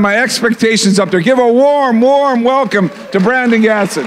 my expectations up there. Give a warm, warm welcome to Brandon Gatson.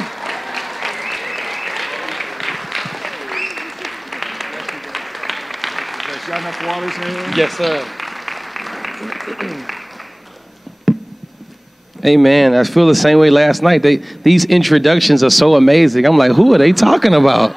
Yes, sir. Amen. I feel the same way last night. They, these introductions are so amazing. I'm like, who are they talking about?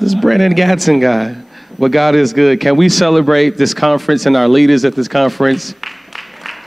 This Brandon Gatson guy. But God is good. Can we celebrate this conference and our leaders at this conference?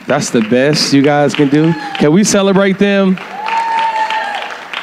That's the best you guys can do. Can we celebrate them?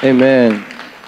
Amen.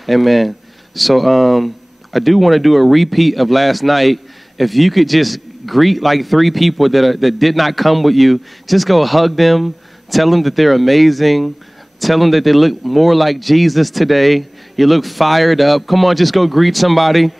Amen. So um, I do want to do a repeat of last night. If you could just greet like three people that, are, that did not come with you, just go hug them, tell them that they're amazing, tell them that they look more like Jesus today. You look fired up. Come on, just go greet somebody.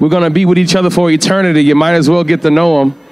We're going to be with each other for eternity. You might as well get to know them.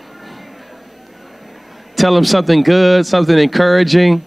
Tell them something good, something encouraging.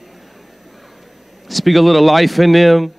Speak a little life in them.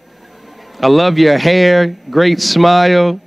I love your hair, great smile.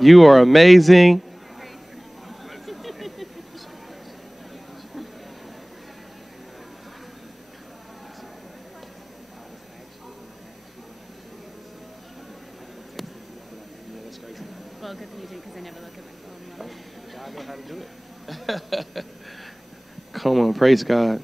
You are amazing. Well, good thing you did because I never look at my phone. Come on, praise God.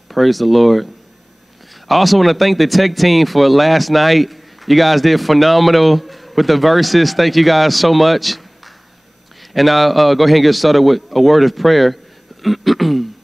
praise the Lord. I also want to thank the tech team for last night. You guys did phenomenal with the verses. Thank you guys so much. And I'll uh, go ahead and get started with a word of prayer.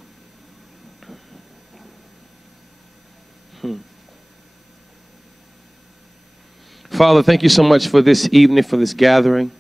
Father, thank you so much for this evening, for this gathering.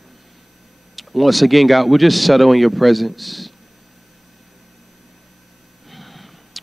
Once again, God, we just settle in your presence.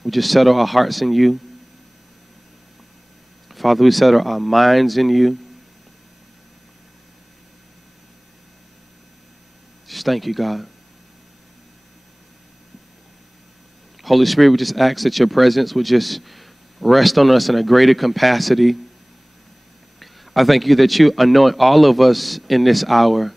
We just settle our hearts in you. Father, we settle our minds in you. Just thank you, God. Holy Spirit, we just ask that your presence would just rest on us in a greater capacity. I thank you that you anoint all of us in this hour,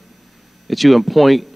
that you appoint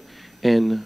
and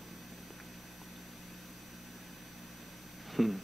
hmm,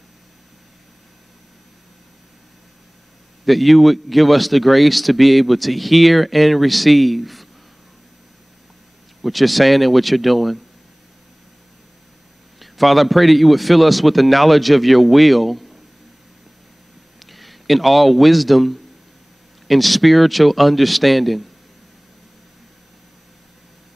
that you would give us the grace to be able to hear and receive what you're saying and what you're doing. Father, I pray that you would fill us with the knowledge of your will in all wisdom and spiritual understanding.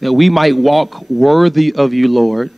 That we might walk worthy of you, Lord,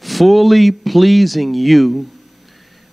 fully pleasing you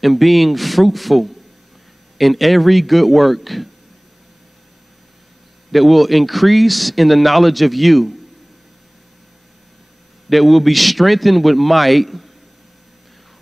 and being fruitful in every good work that will increase in the knowledge of you, that will be strengthened with might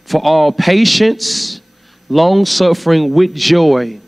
for all patience, long suffering with joy,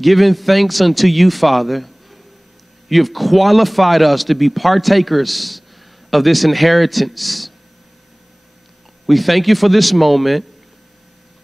giving thanks unto you, Father. You have qualified us to be partakers of this inheritance. We thank you for this moment.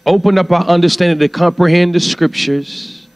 Open up our understanding to comprehend the scriptures.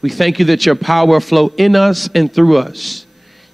We thank you that your power flow in us and through us.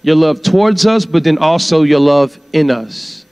Your love towards us, but then also your love in us.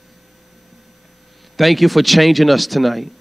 Thank you for changing us tonight.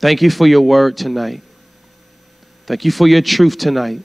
Thank you for your word tonight. Thank you for your truth tonight.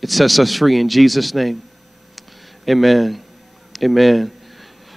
It sets us free in Jesus' name. Amen. Amen.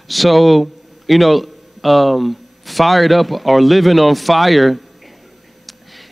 So, you know, um, fired up or living on fire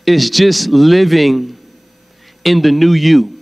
is just living in the new you.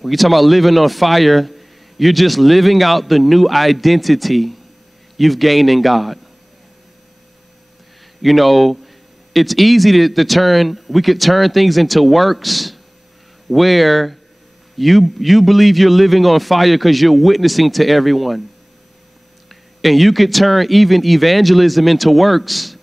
When you talk about living on fire, you're just living out the new identity you've gained in God. You know, it's easy to, to turn, we could turn things into works where you, you believe you're living on fire because you're witnessing to everyone. And you could turn even evangelism into works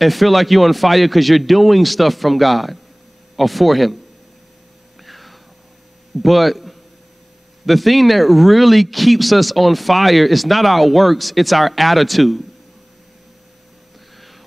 and feel like you're on fire because you're doing stuff from God or for Him. But the thing that really keeps us on fire is not our works, it's our attitude.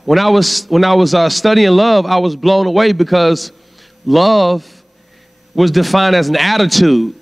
When I was when I was uh, studying love, I was blown away because love was defined as an attitude.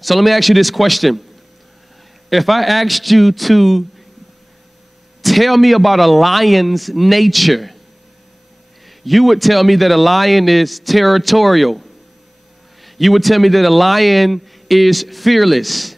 So let me ask you this question: If I asked you to tell me about a lion's nature, you would tell me that a lion is territorial. You would tell me that a lion is fearless.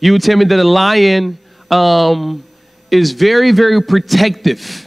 You would tell me that a lion um, is very, very protective.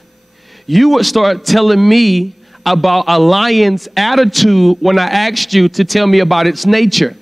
You would start telling me about a lion's attitude when I asked you to tell me about its nature.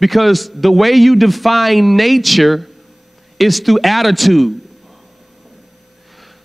Because the way you define nature is through attitude.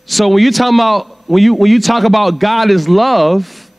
So when you talk about when you when you talk about God is love,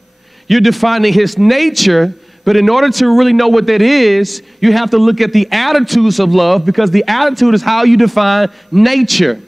you're defining his nature but in order to really know what that is, you have to look at the attitudes of love because the attitude is how you define nature.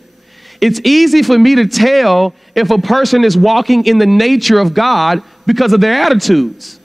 It's easy for me to tell if a person is walking in the nature of God because of their attitudes.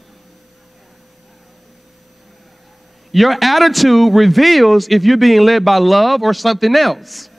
Your attitude reveals if you're being led by love or something else.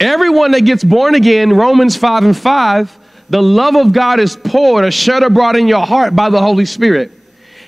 Everyone that gets born again, Romans 5 and 5, the love of God is poured or shed abroad in your heart by the Holy Spirit.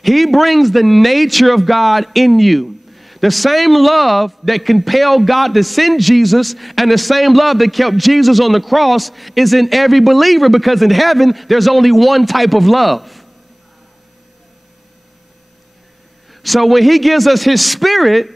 He brings the nature of God in you. The same love that compelled God to send Jesus and the same love that kept Jesus on the cross is in every believer because in heaven there's only one type of love. So when he gives us his spirit,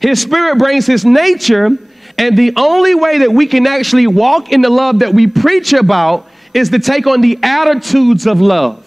his spirit brings his nature, and the only way that we can actually walk in the love that we preach about is to take on the attitudes of love.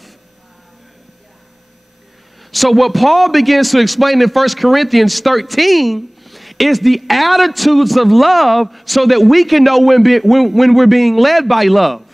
So, what Paul begins to explain in 1 Corinthians 13 is the attitudes of love so that we can know when, be, when, when we're being led by love.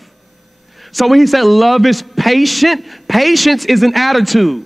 So, when he said love is patient, patience is an attitude.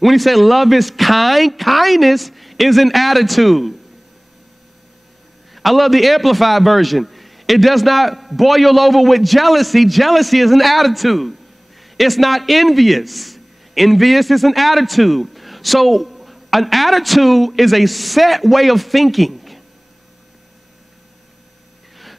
When he said love is kind, kindness is an attitude. I love the amplified version. It does not boil over with jealousy. Jealousy is an attitude. It's not envious. Envious is an attitude. So, an attitude is a set way of thinking.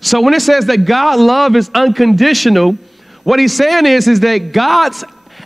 So, when it says that God love is unconditional, what he's saying is, is that God's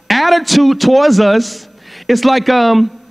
attitude towards us is like um,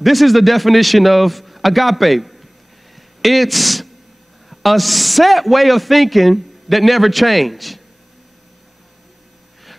this is the definition of agape. It's a set way of thinking that never change.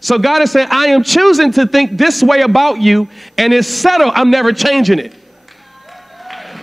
So God is saying, I am choosing to think this way about you, and it's settled. I'm never changing it.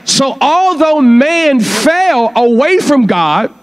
So although man fell away from God,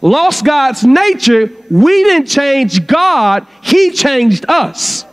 lost God's nature, we didn't change God, He changed us.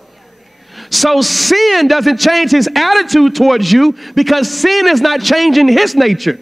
So sin doesn't change His attitude towards you because sin is not changing His nature.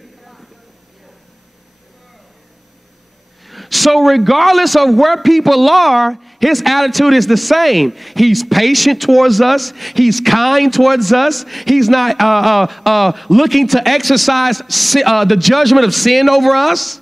So, regardless of where people are, his attitude is the same. He's patient towards us. He's kind towards us. He's not uh, uh, uh, looking to exercise uh, the judgment of sin over us.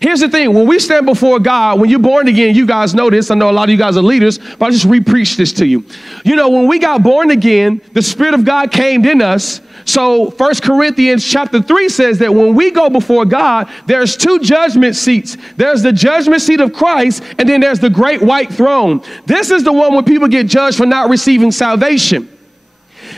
Here's the thing when we stand before God, when you're born again, you guys know this. I know a lot of you guys are leaders, but I just repreach this to you. You know, when we got born again, the Spirit of God came in us. So First Corinthians chapter 3 says that when we go before God, there's two judgment seats. There's the judgment seat of Christ, and then there's the great white throne. This is the one where people get judged for not receiving salvation.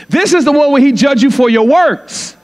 This is the one where he judge you for your works.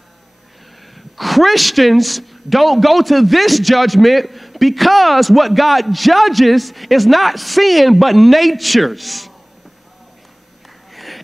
Christians don't go to this judgment because what God judges is not sin, but natures.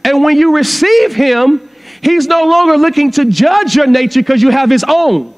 And when you receive Him, He's no longer looking to judge your nature because you have His own.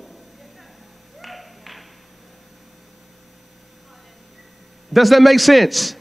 Does that make sense?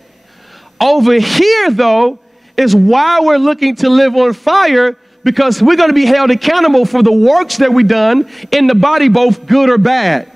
Over here, though, is why we're looking to live on fire because we're going to be held accountable for the works that we've done in the body, both good or bad.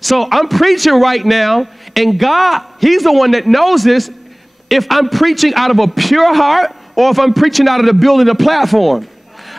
So I'm preaching right now, and God, He's the one that knows this. If I'm preaching out of a pure heart or if I'm preaching out of the building the platform.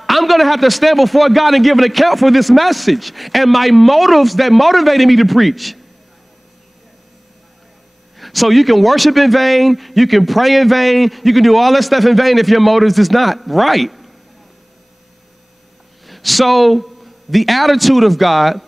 I'm going to have to stand before God and give an account for this message and my motives that motivated me to preach. So you can worship in vain, you can pray in vain, you can do all that stuff in vain if your motives is not right. So the attitude of God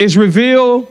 is revealed,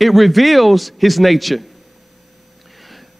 it reveals his nature.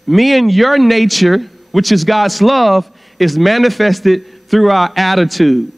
Me and your nature, which is God's love, is manifested through our attitude.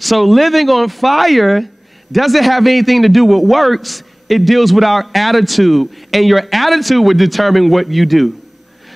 So living on fire doesn't have anything to do with works, it deals with our attitude. And your attitude would determine what you do.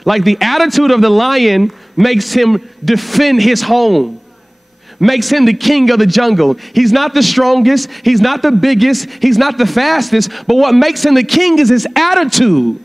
Like the attitude of the lion makes him defend his home, makes him the king of the jungle. He's not the strongest, he's not the biggest, he's not the fastest, but what makes him the king is his attitude.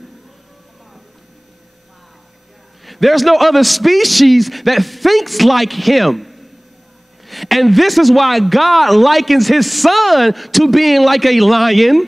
There's no other species that thinks like him. And this is why God likens his son to being like a lion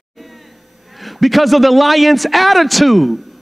because of the lion's attitude.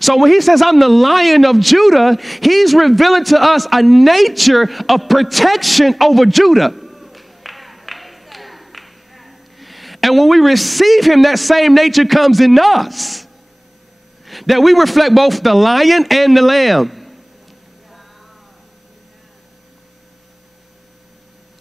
So when he says, I'm the lion of Judah, he's revealing to us a nature of protection over Judah. And when we receive him, that same nature comes in us. That we reflect both the lion and the lamb.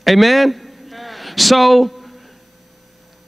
Amen? So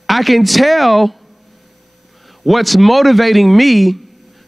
I can tell what's motivating me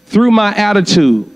through my attitude,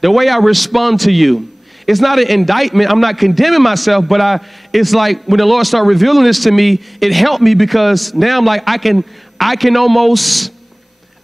the way I respond to you. It's not an indictment. I'm not condemning myself, but I it's like when the Lord started revealing this to me, it helped me because now I'm like I can I can almost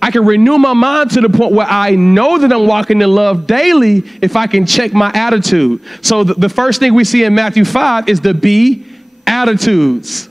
I can renew my mind to the point where I know that I'm walking in love daily if I can check my attitude. So the, the first thing we see in Matthew 5 is the be attitudes.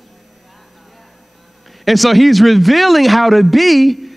And so he's revealing how to be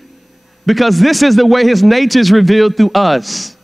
because this is the way his nature is revealed through us.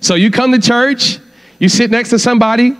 So you come to church, you sit next to somebody.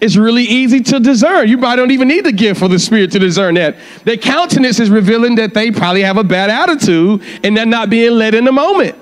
It's really easy to discern. You probably don't even need the gift for the Spirit to discern that. Their countenance is revealing that they probably have a bad attitude and they're not being led in the moment.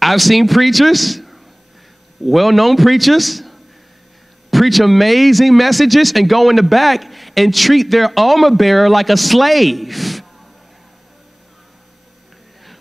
I've seen preachers, well known preachers, preach amazing messages and go in the back and treat their armor bearer like a slave.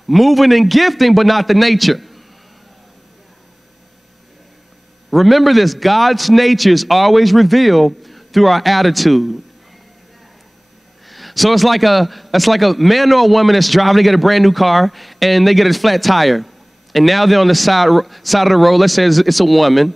Moving and gifting, but not the nature. Remember this God's nature is always revealed through our attitude. So it's like a it's like a man or a woman that's driving to get a brand new car and they get a flat tire. And now they're on the side, side of the road. Let's say it's a woman.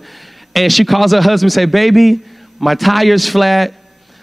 And she calls her husband and say, baby, my tire's flat.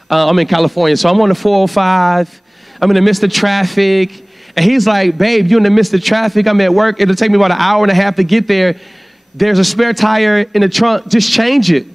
Uh, I'm in California, so I'm on the 405. I'm in the midst of traffic. And he's like, babe, you're in the midst of traffic. I'm at work. It'll take me about an hour and a half to get there. There's a spare tire in the trunk. Just change it.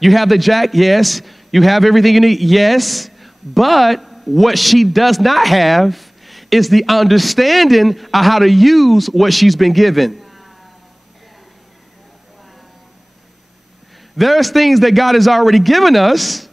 You have the jack? Yes. You have everything you need? Yes. But what she does not have is the understanding of how to use what she's been given. There's things that God has already given us.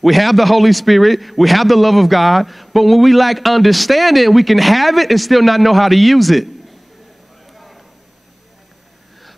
We have the Holy Spirit, we have the love of God, but when we lack understanding, we can have it and still not know how to use it.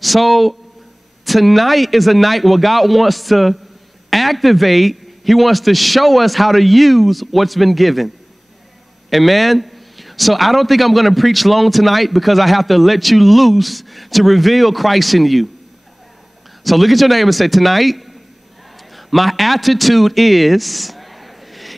So, tonight is a night where God wants to activate, He wants to show us how to use what's been given. Amen? So I don't think I'm going to preach long tonight because I have to let you loose to reveal Christ in you. So look at your name and say, Tonight, my attitude is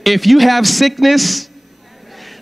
if you have sickness,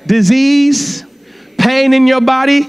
disease, pain in your body,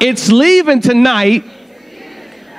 it's leaving tonight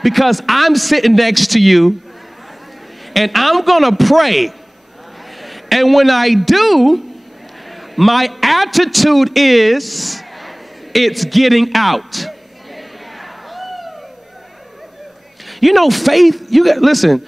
because I'm sitting next to you and I'm to pray. And when I do, my attitude is it's getting out. You know, faith, you got, listen,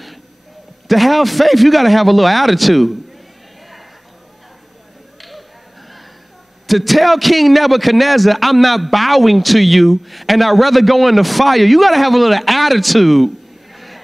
to have faith, you got to have a little attitude. To tell King Nebuchadnezzar, I'm not bowing to you and I'd rather go in the fire, you got to have a little attitude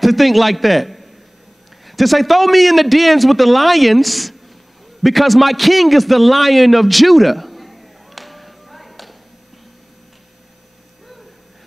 to think like that. To say, throw me in the dens with the lions because my king is the lion of Judah.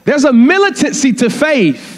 There's a militancy to faith.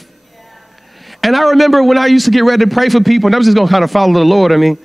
And I remember when I used to get ready to pray for people, and I was just gonna kind of follow the Lord. I mean,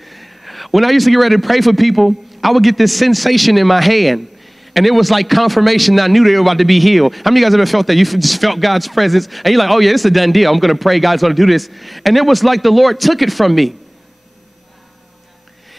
when I used to get ready to pray for people, I would get this sensation in my hand. And it was like confirmation. I knew they were about to be healed. How many of you guys ever felt that? You just felt God's presence and you're like, oh yeah, this is a done deal. I'm going to pray. God's going to do this. And it was like the Lord took it from me.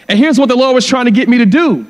And here's what the Lord was trying to get me to do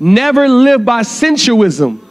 never live by sensualism.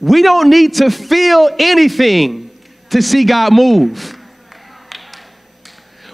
We don't need to feel anything to see God move.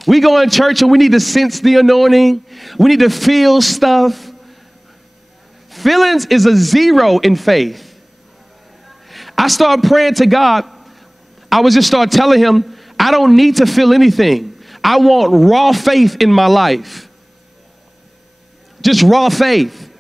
We go in church and we need to sense the anointing. We need to feel stuff. Feelings is a zero in faith. I started praying to God. I was just start telling him, I don't need to feel anything. I want raw faith in my life. Just raw faith.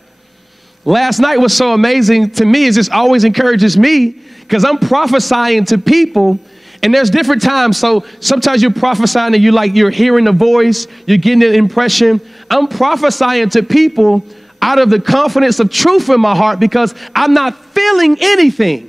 Last night was so amazing to me. It just always encourages me because I'm prophesying to people and there's different times. So sometimes you're prophesying and you like you're hearing a voice, you're getting an impression. I'm prophesying to people out of the confidence of truth in my heart because I'm not feeling anything.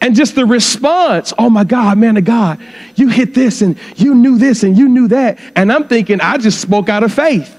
And just the response, oh my God, man of God, you hit this and you knew this and you knew that. And I'm thinking, I just spoke out of faith.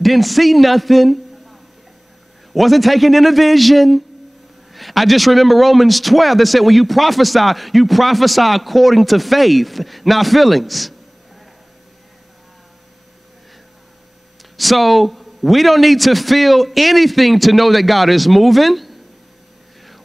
Didn't see nothing, wasn't taken in a vision. I just remember Romans 12 that said, when you prophesy, you prophesy according to faith, not feelings. So we don't need to feel anything to know that God is moving.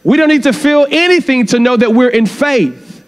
We don't need to feel anything to know that we're in faith.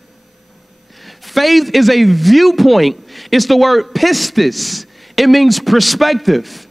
Faith is a viewpoint. It's the word pistis. It means perspective.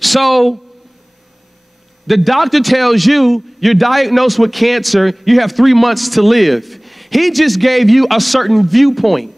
So the doctor tells you you're diagnosed with cancer, you have three months to live. He just gave you a certain viewpoint.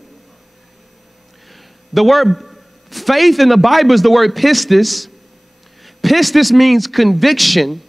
The word Faith in the Bible is the word pistis. Pistis means conviction,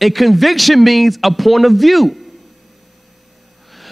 and conviction means a point of view.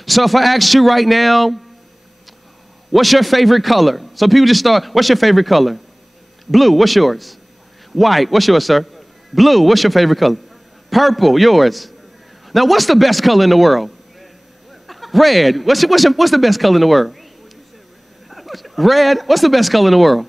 So if I ask you right now, what's your favorite color? So people just start, what's your favorite color? Blue, what's yours? White, what's yours, sir? Blue, what's your favorite color? Purple, yours. Now, what's the best color in the world? Red. What's, what's, what's the best color in the world? Red. What's the best color in the world?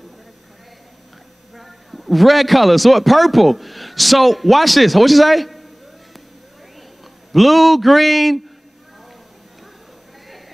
Red color. So what? Purple. So watch this. What you say? Blue, green,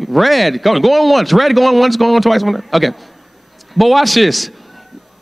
red. Going, going once. Red going once, going on twice. Okay. But watch this.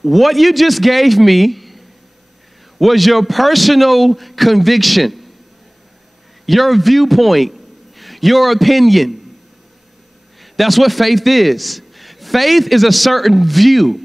What you just gave me was your personal conviction, your viewpoint, your opinion. That's what faith is. Faith is a certain view,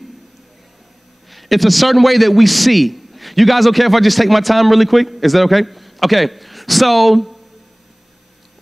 it's a certain way that we see. You guys okay if I just take my time really quick? Is that okay? Okay, so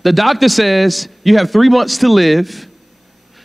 the doctor says you have three months to live,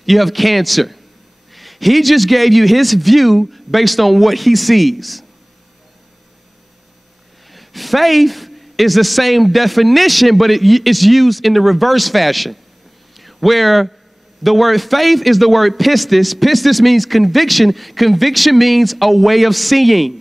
you have cancer. He just gave you his view based on what he sees. Faith is the same definition, but it, it's used in the reverse fashion, where the word faith is the word pistis. Pistis means conviction. Conviction means a way of seeing.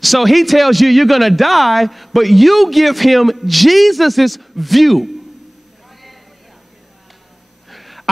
So he tells you you're going to die, but you give him Jesus's view.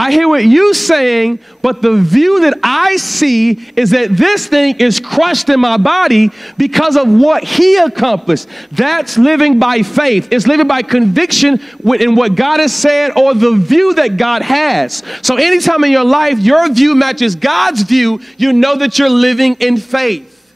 I hear what you saying, but the view that I see is that this thing is crushed in my body because of what he accomplished. That's living by faith. It's living by conviction in what God has said or the view that God has. So anytime in your life your view matches God's view, you know that you're living in faith.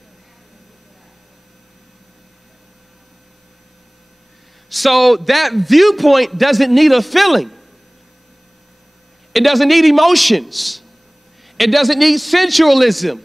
So that viewpoint doesn't need a feeling. It doesn't need emotions. It doesn't need sensualism.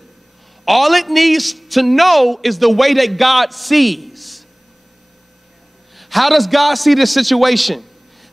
All it needs to know is the way that God sees. How does God see the situation?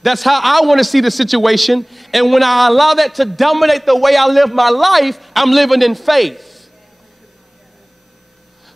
That's how I want to see the situation. And when I allow that to dominate the way I live my life, I'm living in faith.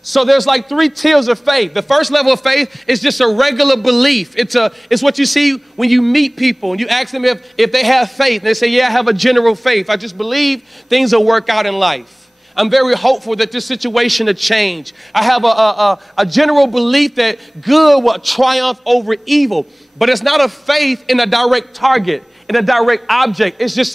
So there's like three tiers of faith. The first level of faith is just a regular belief. It's a it's what you see when you meet people and you ask them if, if they have faith. And they say, Yeah, I have a general faith. I just believe things will work out in life. I'm very hopeful that this situation will change. I have a, a, a, a general belief that good will triumph over evil. But it's not a faith in a direct target, in a direct object. It's just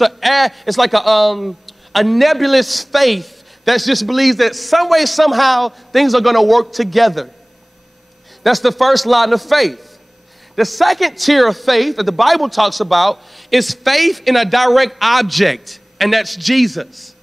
a it's like a um a nebulous faith that just believes that some way, somehow, things are going to work together. That's the first line of faith. The second tier of faith that the Bible talks about is faith in a direct object, and that's Jesus.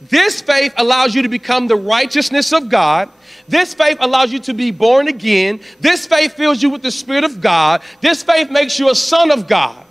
This faith allows you to become the righteousness of God. This faith allows you to be born again. This faith fills you with the Spirit of God. This faith makes you a son of God.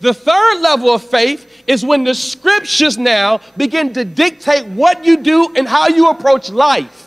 The third level of faith is when the scriptures now begin to dictate what you do and how you approach life.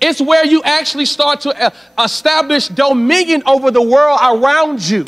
It's where you actually start to uh, establish dominion over the world around you.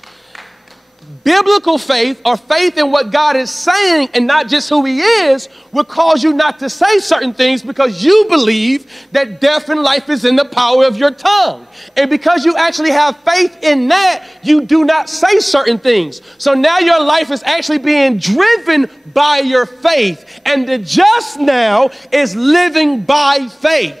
Biblical faith or faith in what God is saying and not just who He is will cause you not to say certain things because you believe that death and life is in the power of your tongue. And because you actually have faith in that, you do not say certain things. So now your life is actually being driven by your faith. And the just now is living by faith.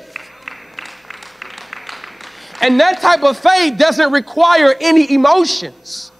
And that type of faith doesn't require any emotions.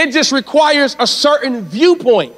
It just requires a certain viewpoint.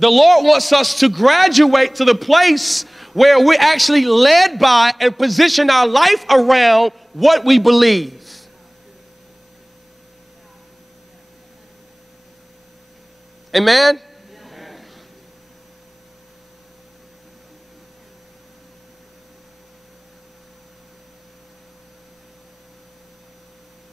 The Lord wants us to graduate to the place where we're actually led by and position our life around what we believe. Amen?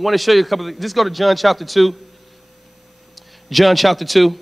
I want to show you a couple of Just go to John chapter 2. John chapter 2.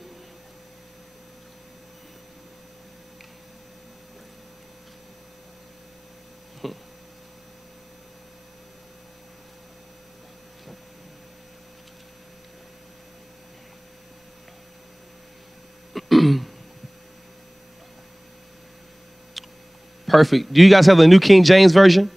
Perfect. Do you guys have the New King James Version?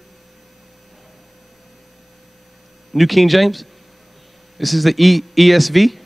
New King James. This is the e- ESV.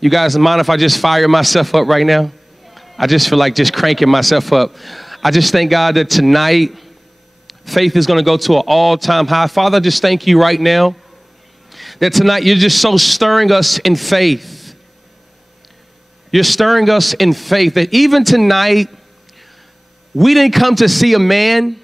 You guys mind if I just fire myself up right now? I just feel like just cranking myself up. I just thank God that tonight faith is going to go to an all time high. Father, I just thank you right now that tonight you're just so stirring us in faith. You're stirring us in faith that even tonight, we didn't come to see a man.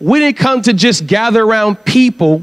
We didn't come to just gather around people.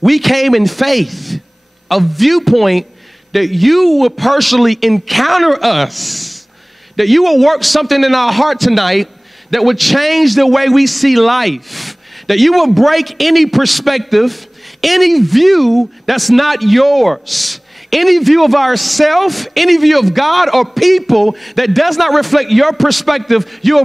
We came in faith, a viewpoint that you will personally encounter us, that you will work something in our heart tonight that would change the way we see life, that you will break any perspective, any view that's not yours any view of ourself, any view of God or people that does not reflect your perspective, you'll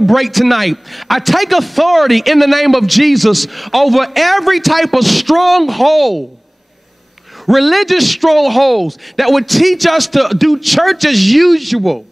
break tonight. I take authority in the name of Jesus over every type of stronghold religious strongholds that would teach us to do church as usual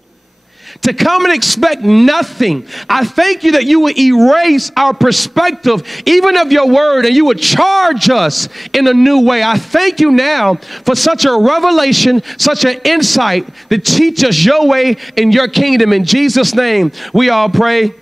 to come and expect nothing. I thank you that you would erase our perspective, even of your word, and you would charge us in a new way. I thank you now for such a revelation, such an insight that teach us your way in your kingdom. In Jesus' name, we all pray.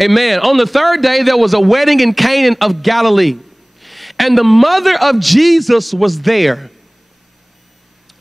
Amen. On the third day, there was a wedding in Cana of Galilee, and the mother of Jesus was there.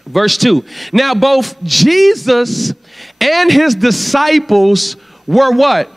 Verse 2. Now, both Jesus and his disciples were what?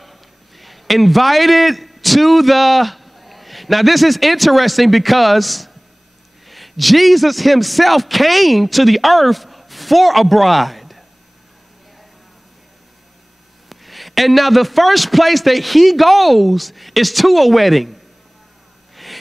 Invited to the. Now, this is interesting because Jesus himself came to the earth for a bride. And now, the first place that he goes is to a wedding.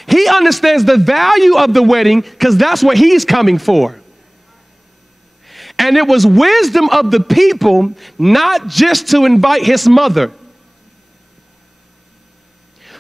He understands the value of the wedding because that's what he's coming for. And it was wisdom of the people not just to invite his mother,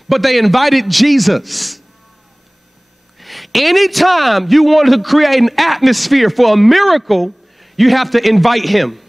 but they invited Jesus. Anytime you want to create an atmosphere for a miracle, you have to invite him.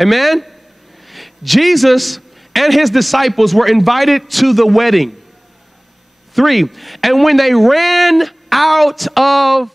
Amen? Jesus and his disciples were invited to the wedding 3. And when they ran out of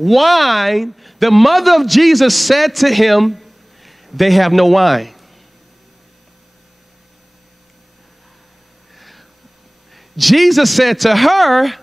wine, the mother of Jesus said to him, They have no wine. Jesus said to her,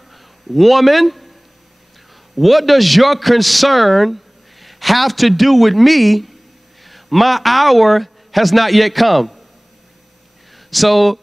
Woman, what does your concern have to do with me? My hour has not yet come. So,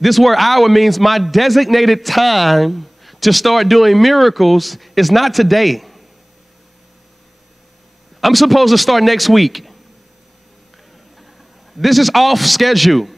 this word hour means my designated time to start doing miracles is not today. I'm supposed to start next week. This is off schedule.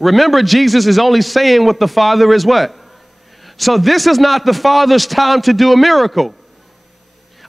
Remember, Jesus is only saying what the Father is what? So this is not the Father's time to do a miracle.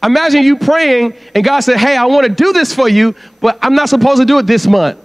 Imagine you praying and God said, Hey, I want to do this for you, but I'm not supposed to do it this month.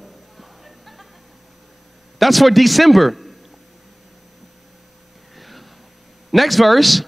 That's for December. Next verse.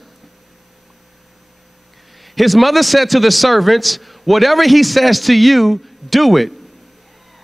His mother said to the servants, Whatever he says to you, do it.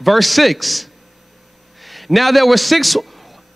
Verse 6. Now there were six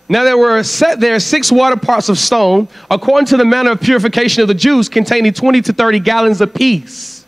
now there were set there six water pots of stone, according to the manner of purification of the Jews, containing 20 to 30 gallons apiece.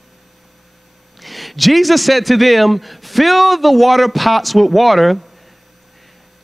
Jesus said to them, Fill the water pots with water,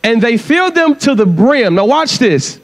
and they filled them to the brim. Now, watch this.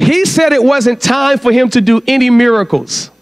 He said it wasn't time for him to do any miracles.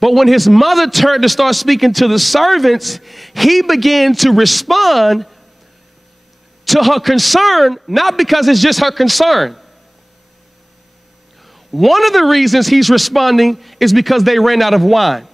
But when his mother turned to start speaking to the servants, he began to respond to her concern, not because it's just her concern. One of the reasons he's responding is because they ran out of wine.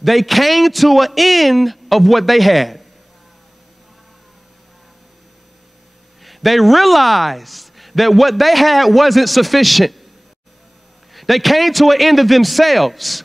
They came to an end of what they had. They realized that what they had wasn't sufficient. They came to an end of themselves.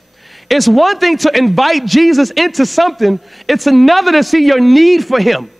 It's one thing to invite Jesus into something, it's another to see your need for him.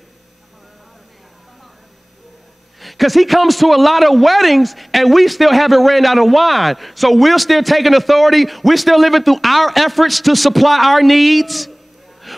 Because he comes to a lot of weddings and we still haven't ran out of wine. So we're still taking authority. We're still living through our efforts to supply our needs.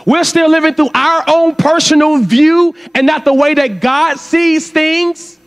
We're still living through our own personal view and not the way that God sees things.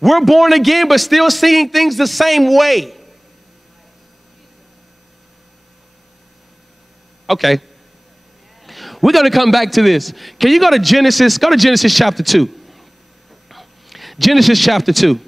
We're born again, but still seeing things the same way. Okay. We're going to come back to this. Can you go to Genesis? Go to Genesis chapter 2. Genesis chapter 2.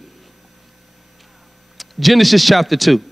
Genesis chapter 2.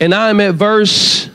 And I'm at verse.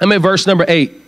I'm at verse number 8.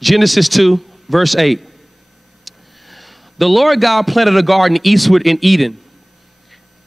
Genesis 2, verse 8. The Lord God planted a garden eastward in Eden,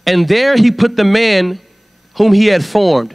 and there he put the man whom he had formed.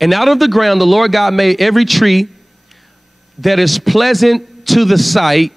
And out of the ground, the Lord God made every tree that is pleasant to the sight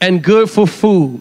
and good for food.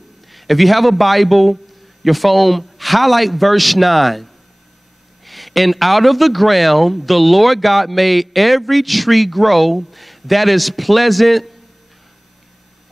If you have a Bible, your phone, highlight verse 9. And out of the ground, the Lord God made every tree grow that is pleasant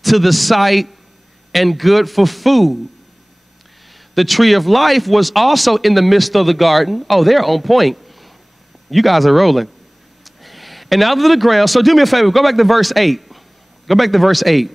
to the sight and good for food. The tree of life was also in the midst of the garden. Oh, they're on point. You guys are rolling. And out of the ground, so do me a favor, go back to verse 8. Go back to verse 8.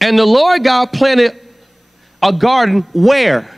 And the Lord God planted a garden where?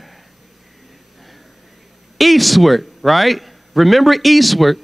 Eastward, right? Remember eastward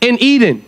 in Eden.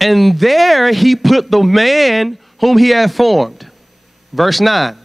And there he put the man whom he had formed. Verse 9.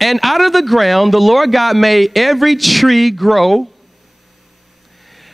And out of the ground the Lord God made every tree grow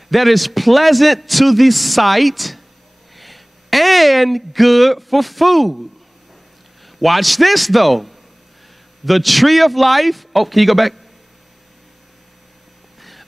that is pleasant to the sight and good for food. Watch this though. The tree of life, oh, can you go back?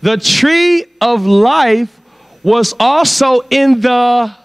The tree of life was also in the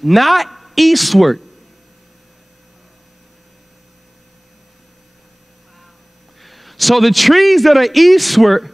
not eastward. So the trees that are eastward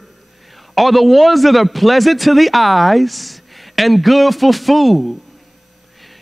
are the ones that are pleasant to the eyes and good for food.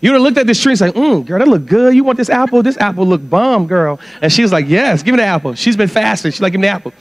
You would have looked at this tree and said, mm, girl, that look good. You want this apple? This apple look bomb, girl. And she was like, yes, give me the apple. She's been fasting. She's like, give me the apple.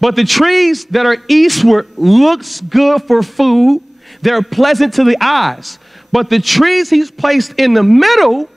But the trees that are eastward looks good for food. They're pleasant to the eyes. But the trees he's placed in the middle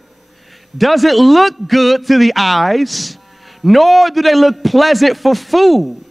doesn't look good to the eyes, nor do they look pleasant for food.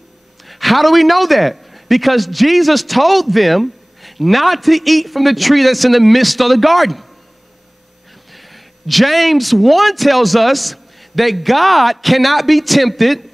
How do we know that? Because Jesus told them not to eat from the tree that's in the midst of the garden. James 1 tells us that God cannot be tempted,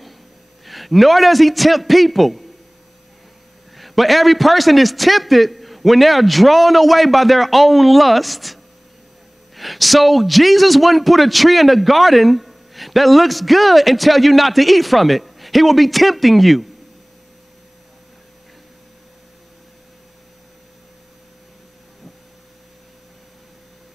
nor does he tempt people. But every person is tempted when they are drawn away by their own lust. So Jesus wouldn't put a tree in the garden that looks good and tell you not to eat from it. He will be tempting you.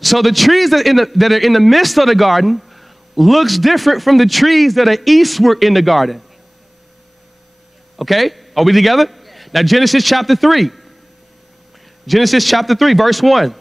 So the trees that, the, that, are in the midst of the garden looks different from the trees that are eastward in the garden. Okay? Are we together? Now Genesis chapter 3. Genesis chapter 3 verse 1.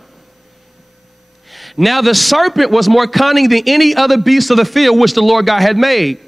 Now the serpent was more cunning than any other beast of the field which the Lord God had made.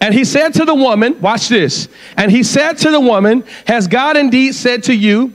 And he said to the woman, watch this. And he said to the woman, Has God indeed said to you,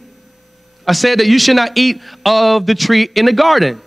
I said that you should not eat of the tree in the garden?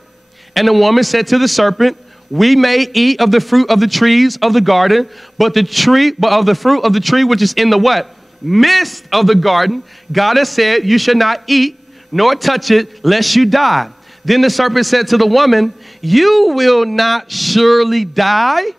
And the woman said to the serpent, We may eat of the fruit of the trees of the garden, but the tree, but of the fruit of the tree which is in the what? Midst of the garden, God has said, You should not eat nor touch it, lest you die. Then the serpent said to the woman, You will not surely die.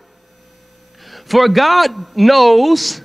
For God knows,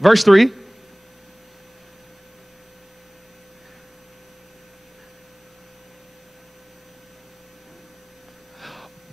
verse 3,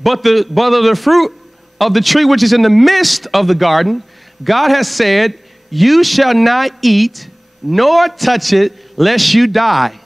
but the but of the fruit of the tree which is in the midst of the garden, God has said, You shall not eat nor touch it, lest you die.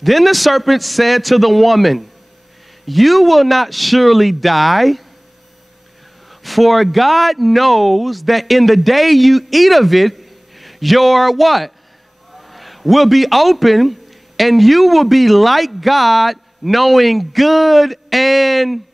Then the serpent said to the woman, You will not surely die, for God knows that in the day you eat of it, your what? Will be open, and you will be like God, knowing good and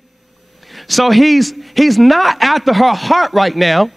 so he's he's not after her heart right now.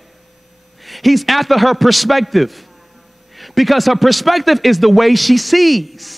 He's after her perspective. Because her perspective is the way she sees.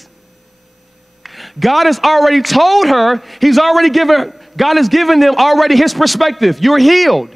God has already told her, He's already given, God has given them already His perspective. You're healed.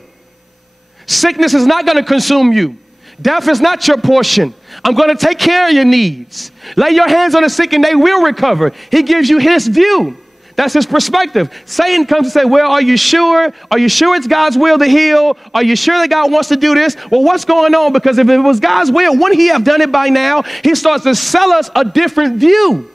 Sickness is not going to consume you. Death is not your portion. I'm going to take care of your needs. Lay your hands on the sick and they will recover. He gives you His view. That's his perspective. Satan comes and say, Well, are you sure? Are you sure it's God's will to heal? Are you sure that God wants to do this? Well, what's going on? Because if it was God's will, wouldn't he have done it by now? He starts to sell us a different view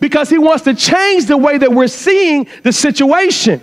because he wants to change the way that we're seeing the situation.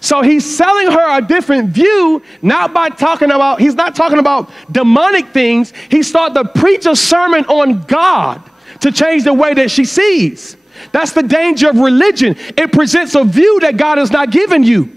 So he's selling her a different view, not by talking about, he's not talking about demonic things. He started to preach a sermon on God to change the way that she sees. That's the danger of religion. It presents a view that God has not given you.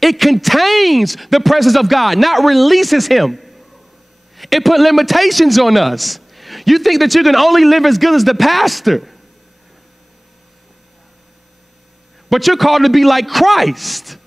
It contains the presence of God, not releases him. It put limitations on us. You think that you can only live as good as the pastor. But you're called to be like Christ.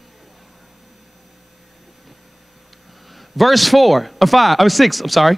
Verse 4, or 5, or 6, I'm sorry.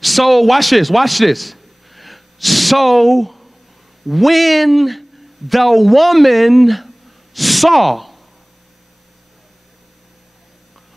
So, watch this, watch this. So, when the woman saw,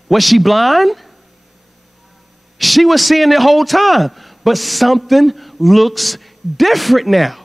was she blind? She was seeing the whole time but something looks different now.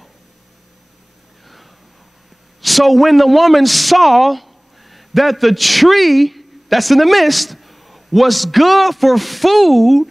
So when the woman saw that the tree that's in the midst was good for food,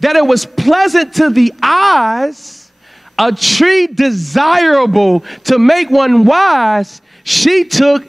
that it was pleasant to the eyes, a tree desirable to make one wise, she took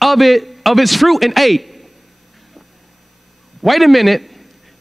of it of its fruit and ate. Wait a minute.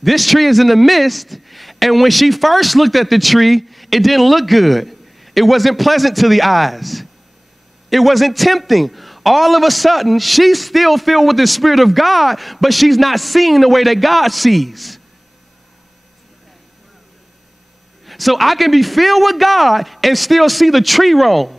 This tree is in the midst, and when she first looked at the tree, it didn't look good. It wasn't pleasant to the eyes. It wasn't tempting. All of a sudden, she's still filled with the Spirit of God, but she's not seeing the way that God sees. So I can be filled with God and still see the tree wrong.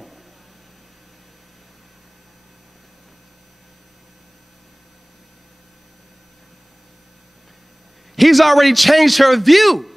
He's already changed her view.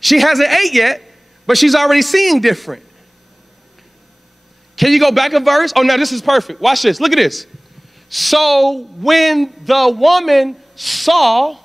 She hasn't ate yet, but she's already seeing different. Can you go back a verse? Oh, no, this is perfect. Watch this. Look at this. So when the woman saw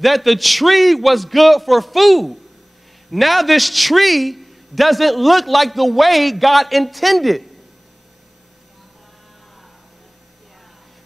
that the tree was good for food, now this tree doesn't look like the way God intended.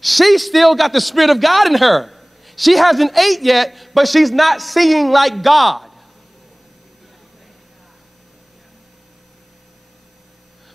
She still got the Spirit of God in her. She hasn't ate yet, but she's not seeing like God.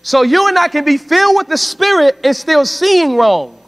So you and I can be filled with the Spirit and still seeing wrong.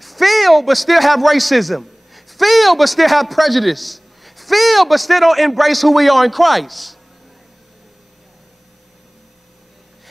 Filled but still have racism. Filled but still have prejudice. Filled but still don't embrace who we are in Christ.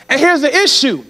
And here's the issue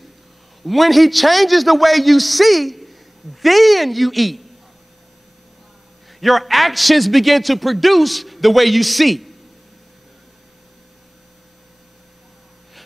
when He changes the way you see, then you eat. Your actions begin to produce the way you see.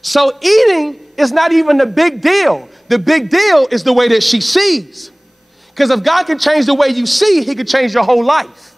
So eating is not even the big deal. The big deal is the way that she sees. Because if God can change the way you see, He can change your whole life.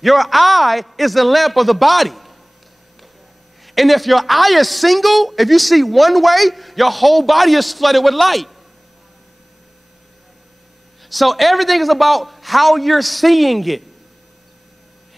Your eye is the lamp of the body. And if your eye is single, if you see one way, your whole body is flooded with light. So everything is about how you're seeing it.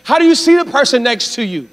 How do you see the person next to you?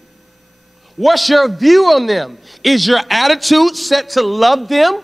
What's your view on them? Is your attitude set to love them?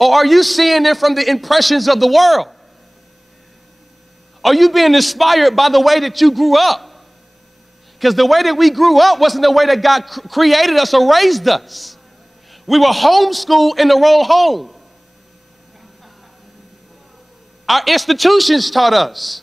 Or are you seeing it from the impressions of the world? Are you being inspired by the way that you grew up? Because the way that we grew up wasn't the way that God created us or raised us. We were homeschooled in the wrong home. Our institutions taught us.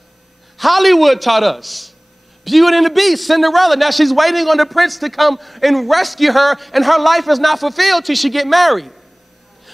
Hollywood taught us. Beauty and the Beast, Cinderella. Now she's waiting on the prince to come and rescue her, and her life is not fulfilled till she get married.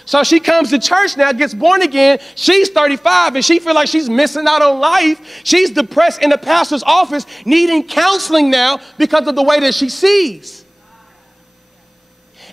So she comes to church now, gets born again. She's 35 and she feels like she's missing out on life. She's depressed in the pastor's office, needing counseling now because of the way that she sees.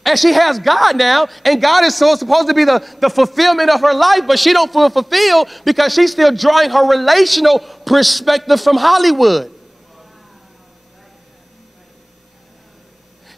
And she has God now, and God is so supposed to be the, the fulfillment of her life, but she don't feel fulfilled because she's still drawing her relational perspective from Hollywood.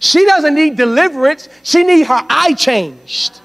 She doesn't need deliverance, she need her eye changed.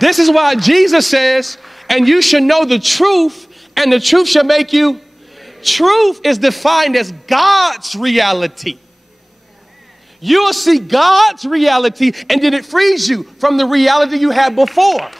This is why Jesus says, and you should know the truth, and the truth shall make you. Truth is defined as God's reality. You will see God's reality, and then it frees you from the reality you had before.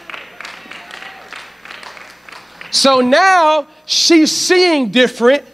So now she's seeing different,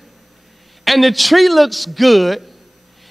and the tree looks good,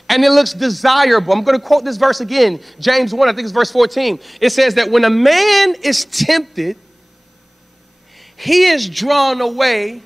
and it looks desirable. I'm going to quote this verse again, James 1, I think it's verse 14. It says that when a man is tempted, he is drawn away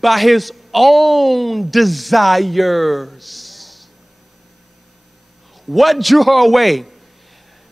by his own desires. What drew her away?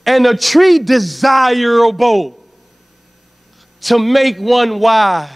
And a tree desirable to make one wise.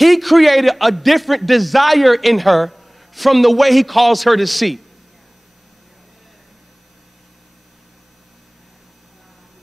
He created a different desire in her from the way he calls her to see.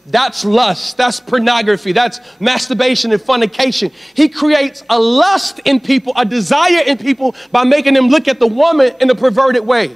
That's lust. That's pornography. That's masturbation and fornication. He creates a lust in people, a desire in people by making them look at the woman in a perverted way.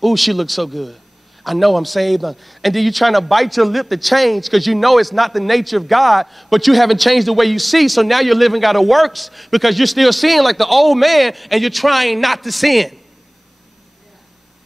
Oh, she looks so good. I know I'm saved. And then you're trying to bite your lip to change because you know it's not the nature of God, but you haven't changed the way you see. So now you're living out of works because you're still seeing like the old man and you're trying not to sin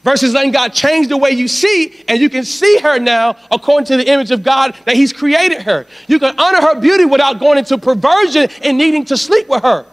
versus letting God change the way you see, and you can see her now according to the image of God that He's created her. You can honor her beauty without going into perversion and needing to sleep with her.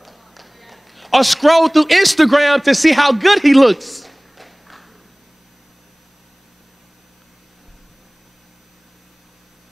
Or scroll through Instagram to see how good he looks.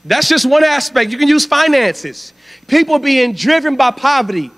That's just one aspect. You can use finances. People being driven by poverty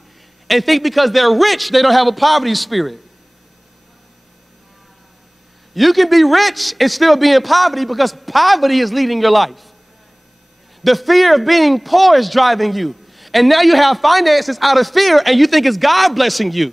and think because they're rich, they don't have a poverty spirit. You can be rich and still be in poverty because poverty is leading your life. The fear of being poor is driving you. And now you have finances out of fear and you think it's God blessing you.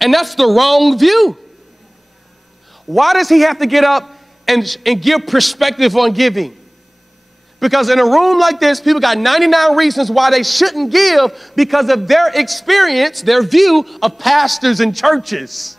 And that's the wrong view. Why does he have to get up and, and give perspective on giving? Because in a room like this, people got 99 reasons why they shouldn't give because of their experience, their view of pastors and churches.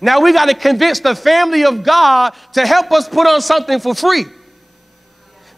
Now we got to convince the family of God to help us put on something for free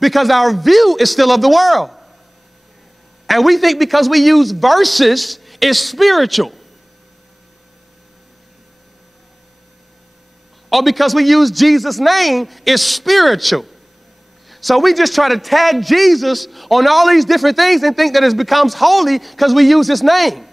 because our view is still of the world. And we think because we use verses, it's spiritual. Or because we use Jesus' name, is spiritual. So we just try to tag Jesus on all these different things and think that it becomes holy because we use his name.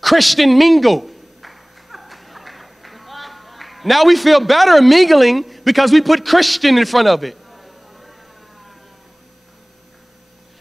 Christian mingle. Now we feel better mingling because we put Christian in front of it.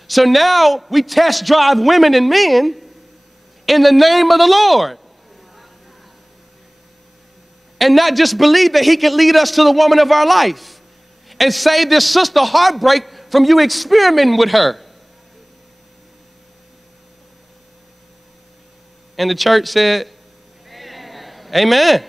So now we test drive women and men in the name of the Lord. And not just believe that He can lead us to the woman of our life and save this sister heartbreak from you experimenting with her. And the church said, Amen. Amen.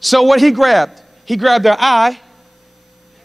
So what he grabbed? He grabbed her eye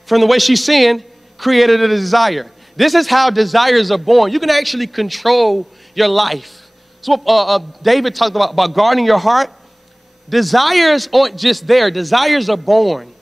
from the way she's seeing, created a desire. This is how desires are born. You can actually control your life. So uh, uh, David talked about, about guarding your heart. Desires aren't just there, desires are born.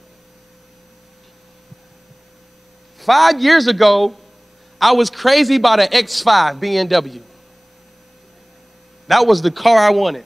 Five years ago, I was crazy about an X5 BMW. That was the car I wanted.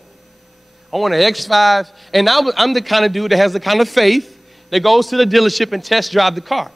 I want an X5. And I'm the kind of dude that has the kind of faith that goes to the dealership and test drive the car.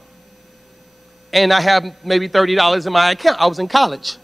And I have maybe $30 in my account. I was in college.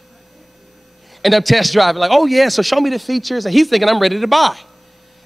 And I'm test driving, like, oh yeah, so show me the features. And he's thinking I'm ready to buy.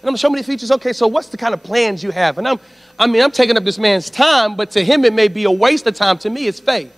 And I'm show me the features. Okay, so what's the kind of plans you have? And I'm, I mean, I'm taking up this man's time, but to him it may be a waste of time. To me, it's faith.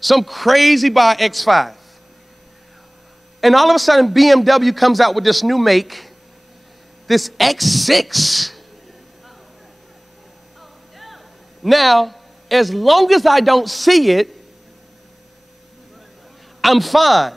Some crazy buy X5. And all of a sudden, BMW comes out with this new make, this X6. Now, as long as I don't see it, I'm fine.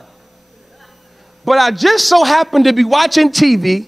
But I just so happened to be watching TV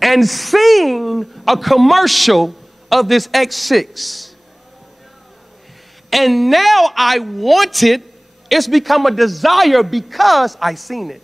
and seeing a commercial of this X6. And now I want it it's become a desire because I seen it.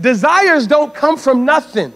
Desires don't come from nothing.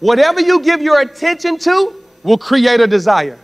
Whatever you give your attention to will create a desire.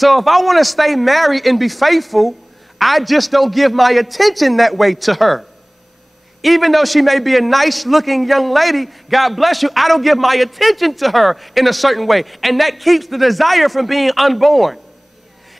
So if I want to stay married and be faithful, I just don't give my attention that way to her. Even though she may be a nice looking young lady, God bless you, I don't give my attention to her in a certain way. And that keeps the desire from being unborn.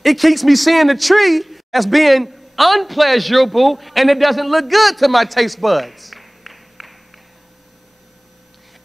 It keeps me seeing the tree as being unpleasurable and it doesn't look good to my taste buds.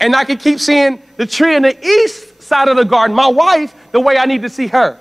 And I can keep seeing the tree in the east side of the garden, my wife, the way I need to see her.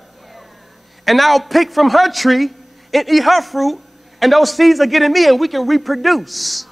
And I'll pick from her tree and eat her fruit, and those seeds are getting me, and we can reproduce.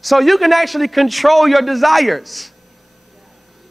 So you can actually control your desires.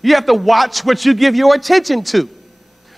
You have to watch what you give your attention to.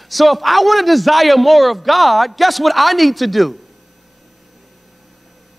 So if I want to desire more of God, guess what I need to do?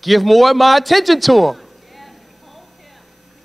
Give more of my attention to Him.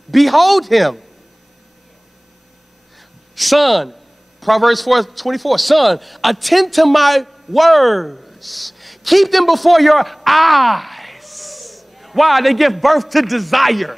Behold Him. Son, Proverbs 4 24, son, attend to my words. Keep them before your eyes. Why? They give birth to desire.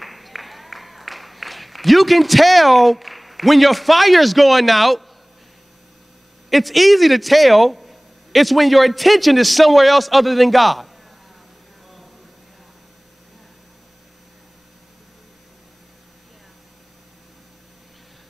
You can tell when your fire's going out. It's easy to tell. It's when your attention is somewhere else other than God.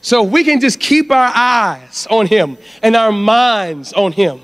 So we can just keep our eyes on Him and our minds on Him.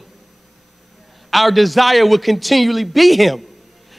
Our desire will continually be Him.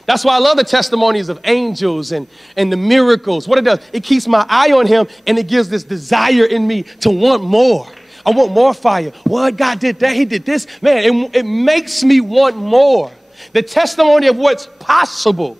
That's why I love the testimonies of angels and, and the miracles. What it does, it keeps my eye on him and it gives this desire in me to want more. I want more fire. What God did that, He did this. Man, it, it makes me want more. The testimony of what's possible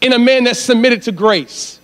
in a man that's submitted to grace.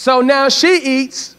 So now she eats.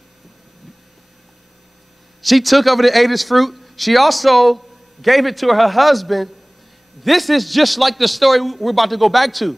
She took over the ate his fruit. She also gave it to her husband. This is just like the story we're about to go back to.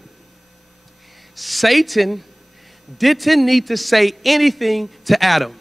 Satan didn't need to say anything to Adam.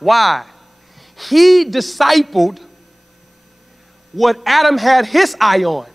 Why? He discipled what Adam had his eye on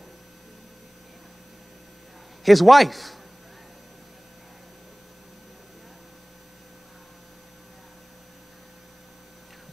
his wife.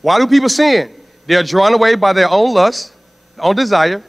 Why do people sin? They're drawn away by their own lust, own desire,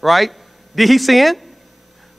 right? Did he sin?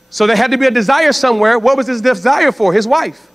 So there had to be a desire somewhere. What was his desire for? His wife.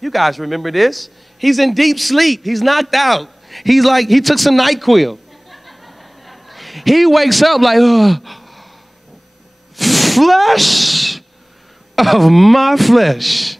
You guys remember this? He's in deep sleep. He's knocked out. He's like, he took some NyQuil. He wakes up like, flesh of my flesh.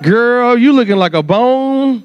Girl, you looking like a bone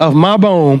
of my bone.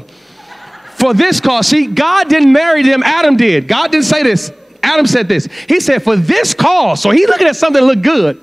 For this cause, see, God didn't marry them, Adam did. God didn't say this. Adam said this. He said, for this cause. So he's looking at something that looked good.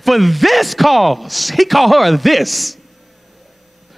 For this cause, he called her this.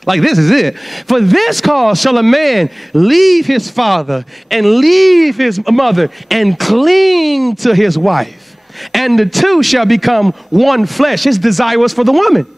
Like this is it. For this cause shall a man leave his father and leave his mother and cling to his wife. And the two shall become one flesh. His desire was for the woman.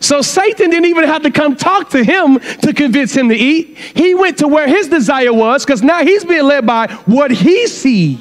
So Satan didn't even have to come talk to him to convince him to eat. He went to where his desire was because now he's being led by what he sees.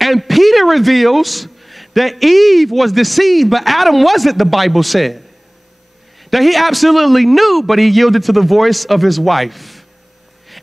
And Peter reveals that Eve was deceived, but Adam wasn't, the Bible said. That he absolutely knew, but he yielded to the voice of his wife.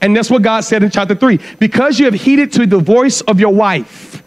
And that's what God said in chapter 3 because you have heeded to the voice of your wife.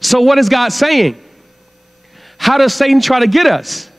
So, what is God saying? How does Satan try to get us?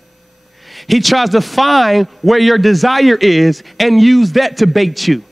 He tries to find where your desire is and use that to bait you.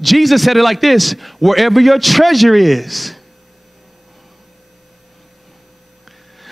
Jesus said it like this wherever your treasure is.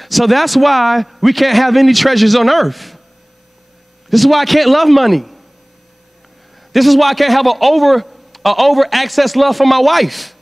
So that's why we can't have any treasures on earth. This is why I can't love money. This is why I can't have an over an over access love for my wife.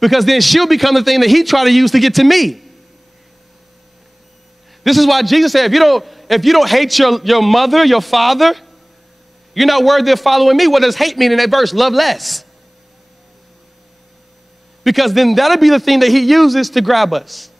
Because then she'll become the thing that he tried to use to get to me. This is why Jesus said, if you don't, if you don't hate your, your mother, your father, you're not worthy of following me. What does hate mean in that verse? Love less. Because then that'll be the thing that he uses to grab us.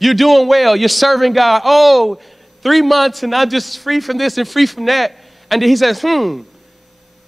You're doing well, you're serving God. Oh, three months and I'm just free from this and free from that. And then he says, hmm,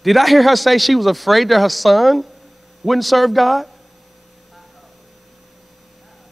did I hear her say she was afraid that her son wouldn't serve God?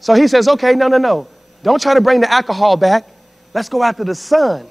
So he says, okay, no, no, no. Don't try to bring the alcohol back. Let's go after the son.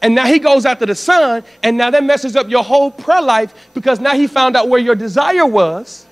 And now he goes after the son, and now that messes up your whole prayer life because now he found out where your desire was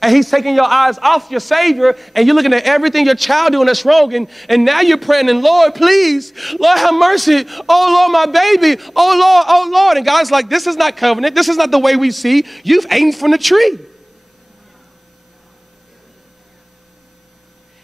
and he's taking your eyes off your Savior, and you're looking at everything your child doing that's wrong, and, and now you're praying, and Lord, please, Lord, have mercy. Oh, Lord, my baby. Oh, Lord, oh, Lord. And God's like, this is not covenant. This is not the way we see. You've aimed from the tree.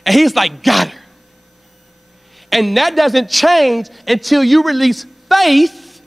And he's like, got her. And that doesn't change until you release faith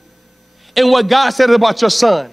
in what God said about your son.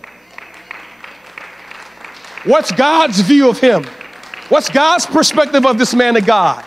What's God's view of him? What's God's perspective of this man of God?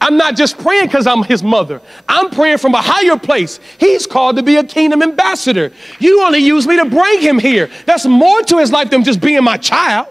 I'm not just praying because I'm his mother. I'm praying from a higher place. He's called to be a kingdom ambassador. You only use me to bring him here. That's more to his life than just being my child.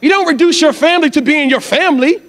You don't reduce your family to being your family.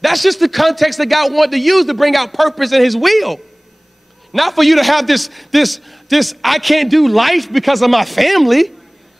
That's just the context that God wanted to use to bring out purpose in his will. Not for you to have this, this, this, I can't do life because of my family.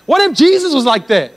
What if Jesus was like that?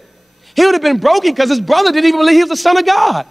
He would have been broken because his brother didn't even believe he was the son of God.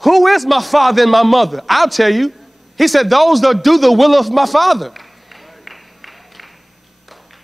Who is my father and my mother? I'll tell you. He said, Those that do the will of my father.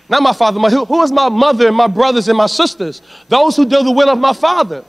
Not my father, my, who, who is my mother and my brothers and my sisters? Those who do the will of my father.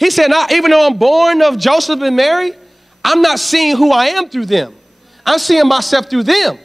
He said, even though I'm born of Joseph and Mary, I'm not seeing who I am through them. I'm seeing myself through them.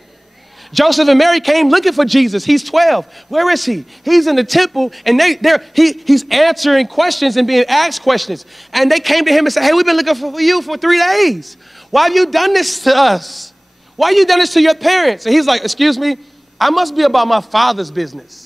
Joseph and Mary came looking for Jesus. He's 12. Where is he? He's in the temple, and they, they're, he, he's answering questions and being asked questions. And they came to him and said, Hey, we've been looking for you for three days. Why have you done this to us? Why have you done this to your parents? And he's like, Excuse me, I must be about my father's business.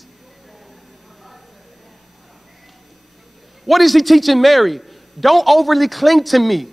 What is he teaching Mary? Don't overly cling to me.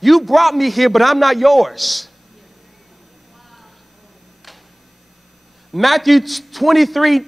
You brought me here, but I'm not yours. Matthew 23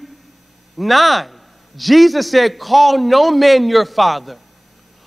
9, Jesus said, Call no man your father,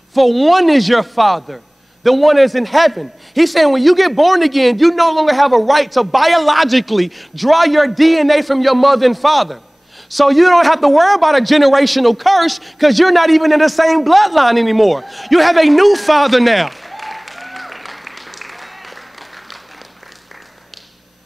for one is your father, the one is in heaven. He's saying, When you get born again, you no longer have a right to biologically draw your DNA from your mother and father. So you don't have to worry about a generational curse because you're not even in the same bloodline anymore. You have a new father now.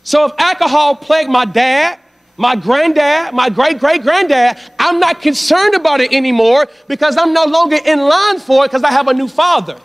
So if alcohol plagued my dad, my granddad, my great great granddad, I'm not concerned about it anymore because I'm no longer in line for it because I have a new father.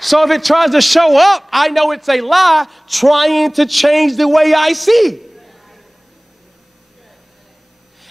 So if it tries to show up, I know it's a lie trying to change the way I see.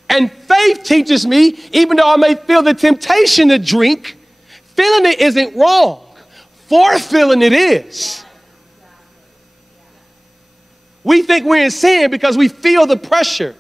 And faith teaches me, even though I may feel the temptation to drink, feeling it isn't wrong. For feeling it is. We think we're in sin because we feel the pressure.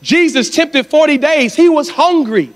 Jesus tempted 40 days. He was hungry.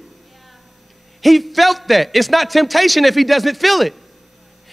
He felt that. It's not temptation if he doesn't feel it.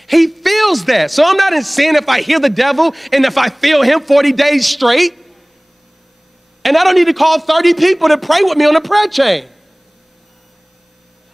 He feels that. So I'm not in sin if I hear the devil and if I feel him 40 days straight. And I don't need to call 30 people to pray with me on a prayer chain.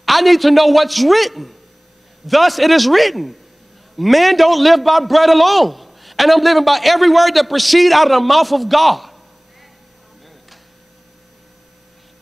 I need to know what's written. Thus it is written. Men don't live by bread alone. And I'm living by every word that proceed out of the mouth of God.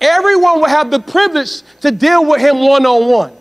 Everyone will have the privilege to deal with him one on one.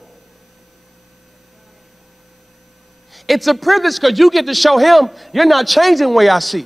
It's a privilege because you get to show him you're not changing the way I see.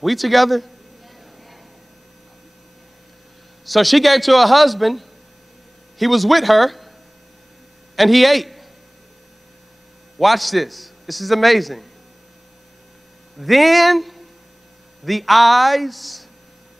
We together? So she gave to her husband. He was with her and he ate. Watch this. This is amazing. Then the eyes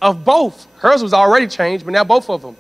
of both, hers was already changed, but now both of them.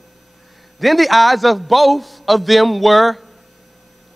Then the eyes of both of them were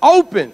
open.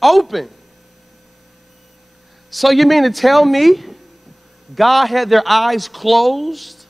Open. So you mean to tell me God had their eyes closed?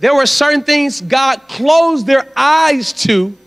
There were certain things God closed their eyes to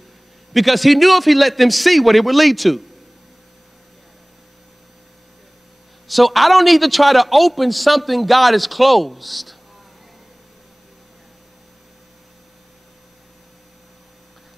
because He knew if He let them see what it would lead to. So I don't need to try to open something God has closed.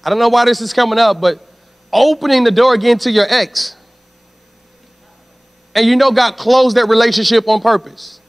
I don't know why this is coming up, but opening the door again to your ex. And you know God closed that relationship on purpose.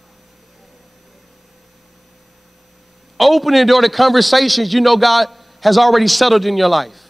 Opening the door to conversations you know God has already settled in your life.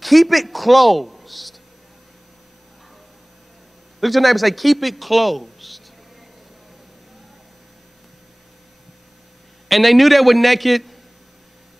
Keep it closed. Look at your neighbor and say, keep it closed. And they knew they were naked,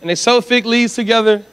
and they sewed fig leaves together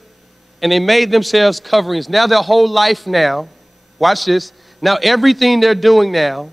and they made themselves coverings. Now their whole life now, watch this, now everything they're doing now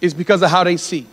is because of how they see.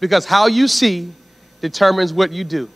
Because how you see determines what you do.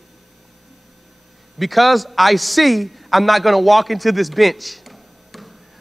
Because I see, I'm not gonna walk into this bench.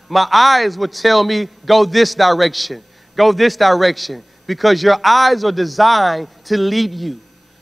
My eyes will tell me, go this direction, go this direction, because your eyes are designed to lead you.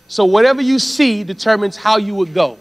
So whatever you see determines how you would go.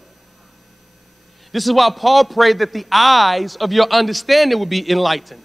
This is why Paul prayed that the eyes of your understanding would be enlightened.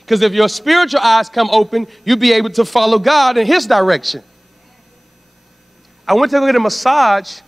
Because if your spiritual eyes come open, you'll be able to follow God in His direction. I went to go get a massage,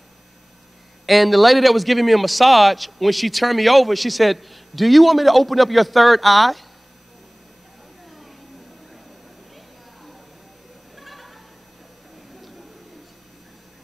and the lady that was giving me a massage, when she turned me over, she said, Do you want me to open up your third eye?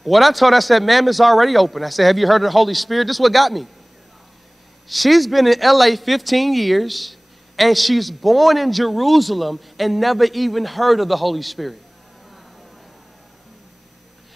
What I told her, I said, ma'am, it's already open. I said, have you heard of the Holy Spirit? This is what got me. She's been in LA 15 years, and she's born in Jerusalem and never even heard of the Holy Spirit.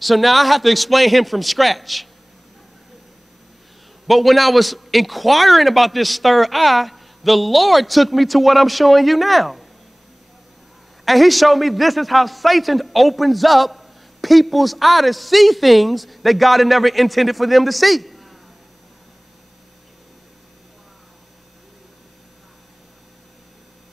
So now I have to explain him from scratch. But when I was inquiring about this third eye, the Lord took me to what I'm showing you now. And he showed me this is how Satan opens up people's eye to see things that God had never intended for them to see.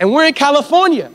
And we're in California.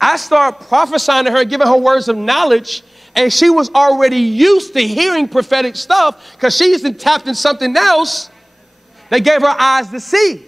I start prophesying to her, giving her words of knowledge, and she was already used to hearing prophetic stuff because she's tapped in something else that gave her eyes to see.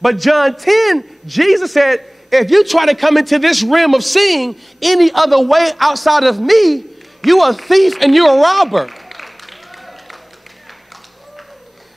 But John 10, Jesus said, if you try to come into this realm of seeing any other way outside of me, you are a thief and you're a robber.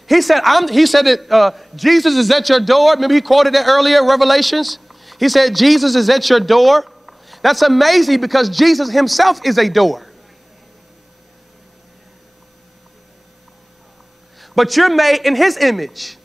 He said, I'm, he said that uh, Jesus is at your door. Maybe he quoted that earlier, Revelations. He said, Jesus is at your door. That's amazing because Jesus himself is a door. But you're made in his image.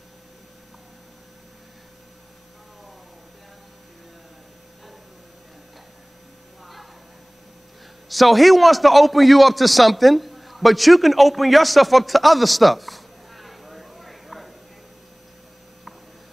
So he wants to open you up to something, but you can open yourself up to other stuff.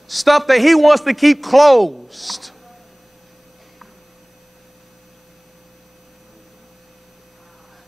Stuff that he wants to keep closed.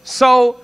So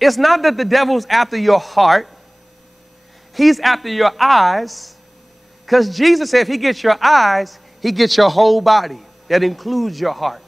it's not that the devil's after your heart, he's after your eyes. Because Jesus said if he gets your eyes, he gets your whole body. That includes your heart.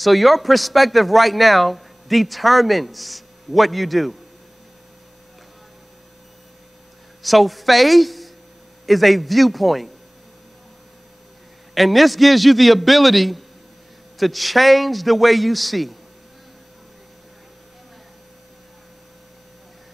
So your perspective right now determines what you do. So faith is a viewpoint. And this gives you the ability to change the way you see.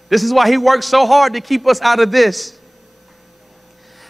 This is why he works so hard to keep us out of this.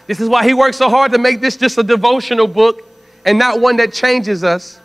This is why he works so hard to make this just a devotional book and not one that changes us.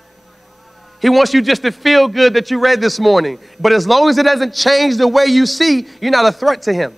He wants you just to feel good that you read this morning. But as long as it doesn't change the way you see, you're not a threat to him.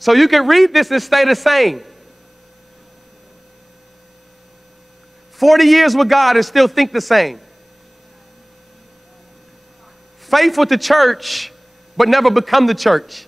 So you can read this and stay the same. 40 years with God and still think the same. Faithful to church, but never become the church.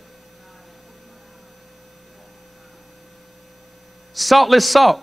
Saltless salt.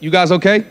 You guys okay?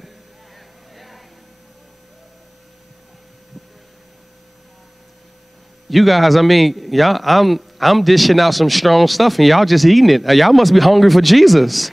You guys, I mean, y'all, I'm I'm dishing out some strong stuff and y'all just eating it. Y'all must be hungry for Jesus.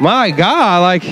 My God, like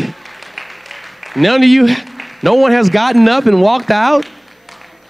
none of you, no one has gotten up and walked out.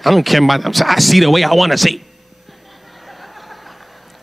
I don't care about I see the way I want to see.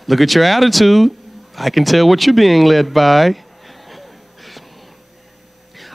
Look at your attitude. I can tell what you're being led by.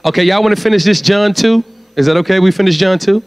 Okay, y'all want to finish this John 2? Is that okay? We finish John 2?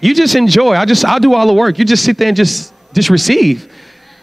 You just enjoy. I just I'll do all the work. You just sit there and just just receive.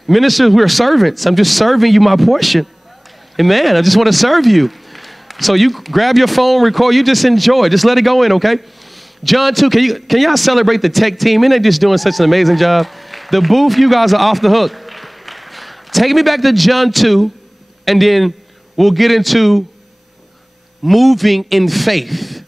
Ministers, we're servants. I'm just serving you my portion. Amen. I just want to serve you. So you grab your phone, record, you just enjoy. Just let it go in, okay? John 2, can you can y'all celebrate the tech team? And they just doing such an amazing job. The booth, you guys are off the hook. Take me back to John 2, and then we'll get into moving in faith.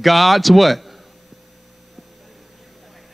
God's what?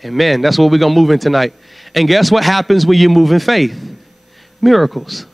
Amen. That's what we're going to move in tonight. And guess what happens when you move in faith? Miracles.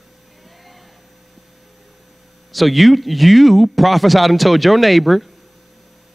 So you you prophesied and told your neighbor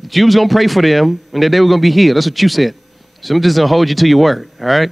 that you was going to pray for them and that they were going to be healed. That's what you said. So I'm just to hold you to your word, all right?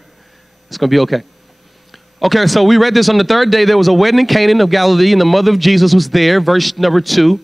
It's going to be okay. Okay, so we read this on the third day. There was a wedding in Cana of Galilee, and the mother of Jesus was there. Verse number two.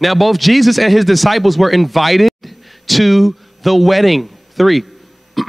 Now, both Jesus and his disciples were invited to the wedding. Three.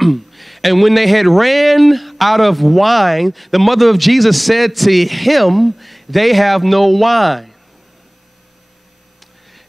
and when they had ran out of wine, the mother of Jesus said to him, They have no wine.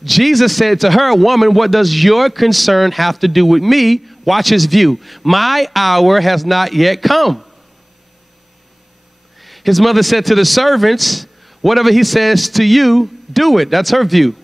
Jesus said to her, Woman, what does your concern have to do with me? Watch his view. My hour has not yet come. His mother said to the servants, Whatever he says to you, do it. That's her view.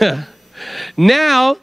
now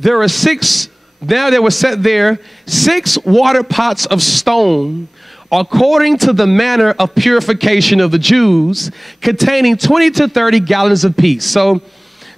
there are six, now there were set there six water pots of stone according to the manner of purification of the Jews, containing 20 to 30 gallons of peace. So,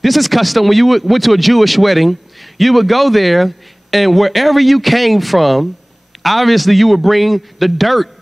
this is custom. When you went to a Jewish wedding, you would go there, and wherever you came from, obviously you would bring the dirt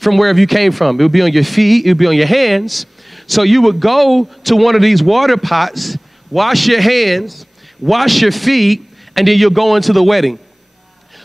from wherever you came from. It would be on your feet, it would be on your hands. So you would go to one of these water pots, wash your hands, wash your feet, and then you'll go into the wedding.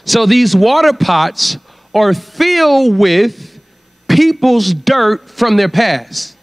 So these water pots are filled with people's dirt from their past.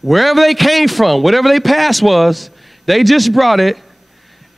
Wherever they came from, whatever their past was, they just brought it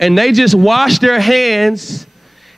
and they just wash their hands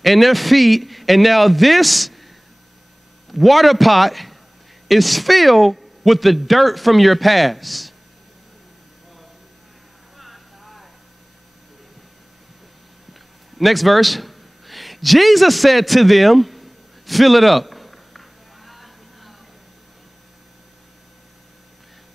and their feet. And now this water pot is filled with the dirt from your past. Next verse. Jesus said to them, Fill it up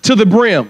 to the brim.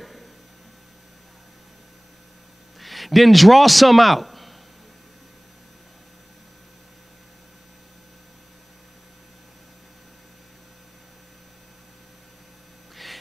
Then draw some out.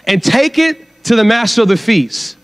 And take it to the master of the feast.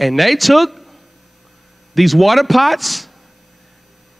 And they took these water pots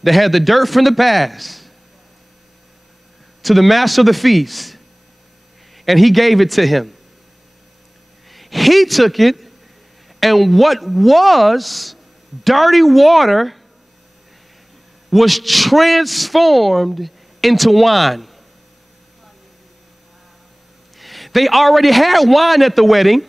that had the dirt from the past to the master of the feast, and he gave it to him. He took it, and what was dirty water was transformed into wine. They already had wine at the wedding,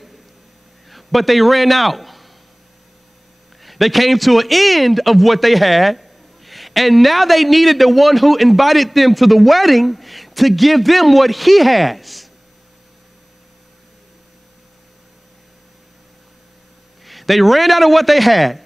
but they ran out. They came to an end of what they had, and now they needed the one who invited them to the wedding to give them what he has. They ran out of what they had.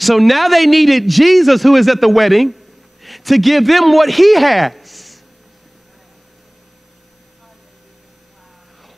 So now they needed Jesus, who is at the wedding, to give them what he has.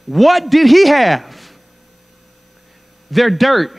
What did he have? Their dirt.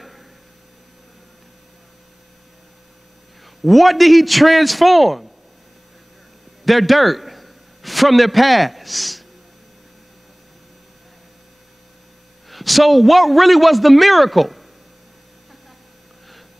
What did he transform? Their dirt from their past. So, what really was the miracle?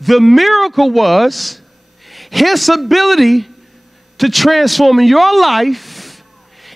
The miracle was his ability to transform your life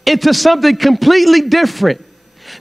into something completely different.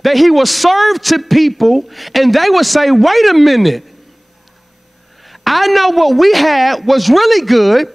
That he will serve to people and they will say, wait a minute. I know what we had was really good,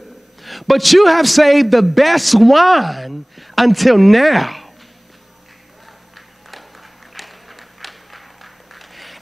but you have saved the best wine until now.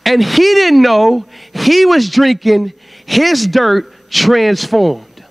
And he didn't know he was drinking his dirt transformed.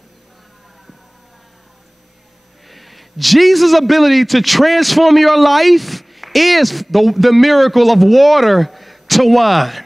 Jesus' ability to transform your life is the, the miracle of water to wine.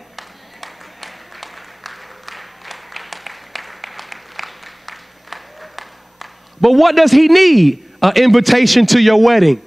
But what does he need? An invitation to your wedding.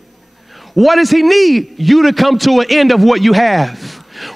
What does he need? You to come to an end of what you have.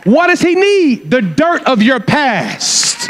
What does he need? The dirt of your past.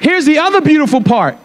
Here's the other beautiful part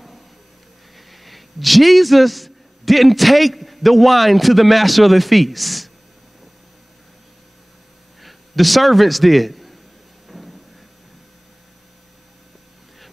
Jesus didn't take the wine to the master of the feast, the servants did.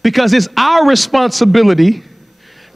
Because it's our responsibility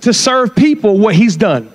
to serve people what he's done.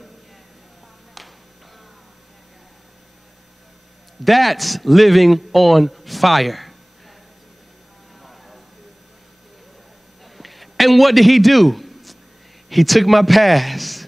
That's living on fire. And what did he do? He took my past,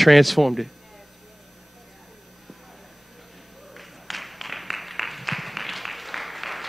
transformed it.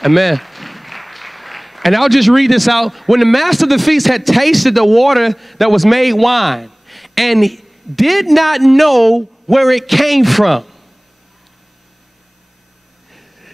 Amen. And I'll just read this out. When the master of the feast had tasted the water that was made wine and did not know where it came from.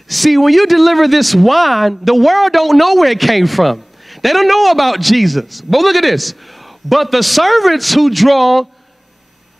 See, when you deliver this wine, the world don't know where it came from. They don't know about Jesus. But look at this. But the servants who draw,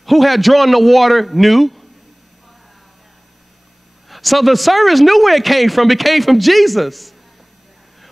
who had drawn the water knew. So the servants knew where it came from. It came from Jesus.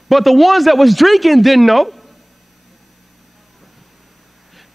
But the ones that was drinking didn't know.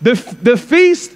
The, the feast,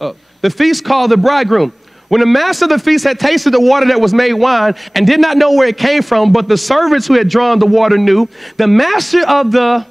uh, the feast called the bridegroom. When the master of the feast had tasted the water that was made wine and did not know where it came from, but the servants who had drawn the water knew, the master of the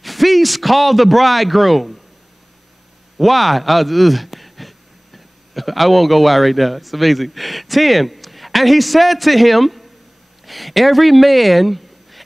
feast called the bridegroom. Why? Uh, I won't go why right now. It's amazing. 10. And he said to him, Every man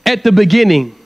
at the beginning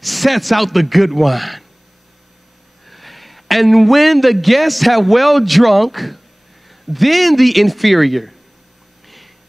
sets out the good wine. And when the guests have well drunk, then the inferior.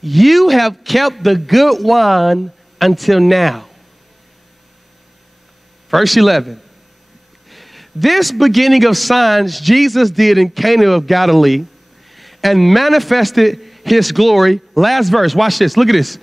You have kept the good wine until now. Verse 11. This beginning of signs Jesus did in Cana of Galilee and manifested his glory. Last verse, watch this, look at this.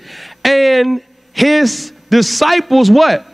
And his disciples, what?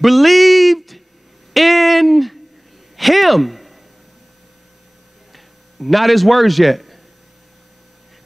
Believed in him. Not his words yet.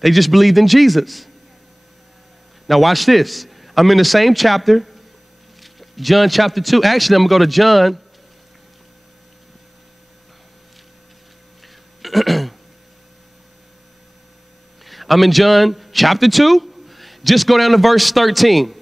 They just believed in Jesus. Now, watch this. I'm in the same chapter, John chapter 2. Actually, I'm going to go to John. I'm in John chapter 2. Just go down to verse 13.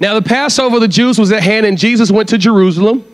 Now, the Passover of the Jews was at hand, and Jesus went to Jerusalem.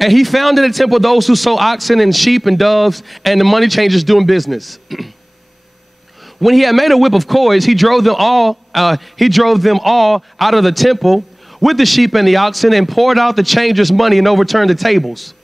And he found in the temple those who sold oxen and sheep and doves and the money changers doing business. when he had made a whip of cords, he drove them all. Uh, he drove them all out of the temple with the sheep and the oxen and poured out the changers' money and overturned the tables.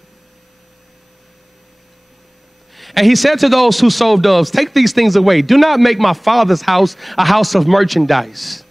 And he said to those who sold doves, Take these things away. Do not make my father's house a house of merchandise.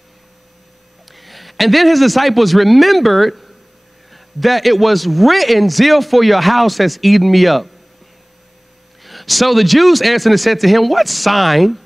And then his disciples remembered that it was written, Zeal for your house has eaten me up. So the Jews answered and said to him, What sign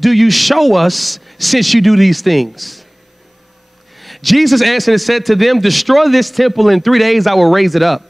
do you show us since you do these things? Jesus answered and said to them, Destroy this temple in three days, I will raise it up.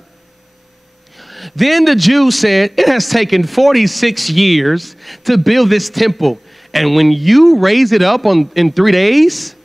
Then the Jews said, It has taken 46 years to build this temple. And when you raise it up on, in three days,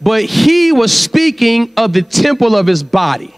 but he was speaking of the temple of his body.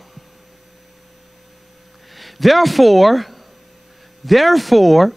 Therefore, therefore,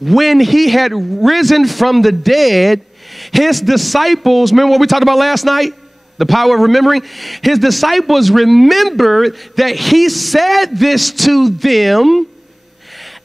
when he had risen from the dead, his disciples, remember what we talked about last night? The power of remembering. His disciples remembered that he said this to them,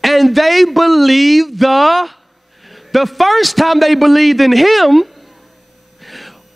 and they believed the the first time they believed in him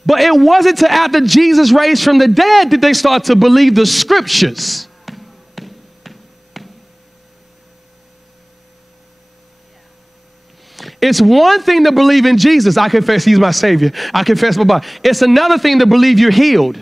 but it wasn't until after Jesus raised from the dead did they start to believe the scriptures. It's one thing to believe in Jesus. I confess he's my savior. I confess my body. It's another thing to believe you're healed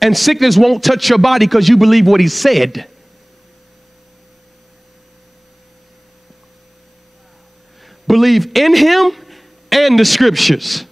and sickness won't touch your body because you believe what he said. Believe in him and the scriptures.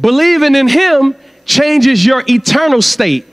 Believing in Him changes your eternal state.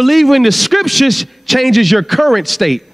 Believing the scriptures changes your current state.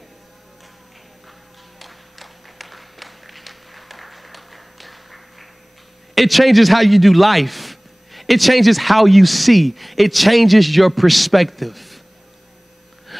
It changes how you do life. It changes how you see. It changes your perspective.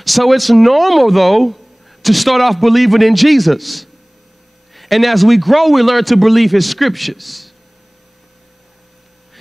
So it's normal, though, to start off believing in Jesus. And as we grow, we learn to believe his scriptures.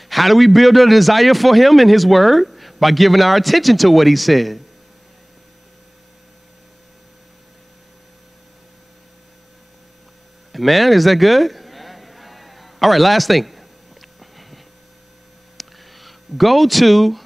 How do we build a desire for Him and His Word? By giving our attention to what He said. Man, is that good? All right, last thing. Go to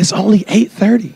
It's only 8:30.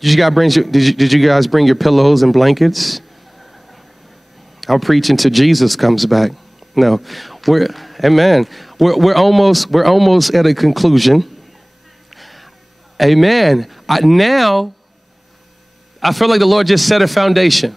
Did you guys bring your, did you, did you guys bring your pillows and blankets? I'll preach until Jesus comes back. No. We're, amen. We're, we're, almost, we're almost at a conclusion. Amen. I, now, I feel like the Lord just set a foundation.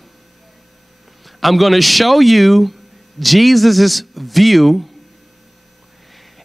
I'm going to show you Jesus' view.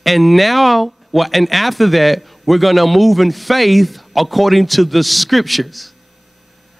And now, well, and after that, we're going to move in faith according to the scriptures.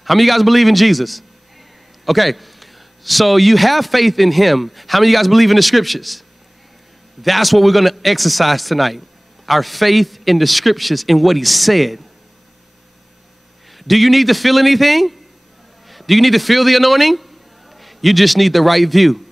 How many of you guys believe in Jesus? Okay, so you have faith in him. How many of you guys believe in the scriptures? That's what we're going to exercise tonight. Our faith in the scriptures, in what he said. Do you need to feel anything? Do you need to feel the anointing? You just need the right view.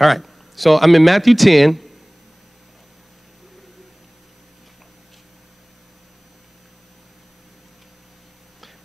All right, so I'm in Matthew 10.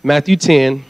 Matthew 10.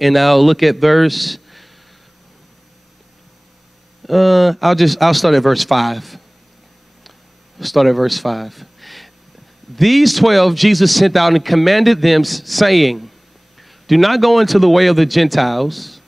And I'll look at verse. Uh, I'll just I'll start at verse five. Start at verse five. These twelve Jesus sent out and commanded them, saying, "Do not go into the way of the Gentiles,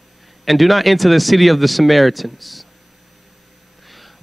and do not enter the city of the Samaritans,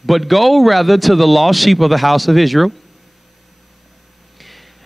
but go rather to the lost sheep of the house of Israel.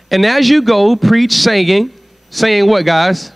And as you go, preach, saying, saying what, guys?"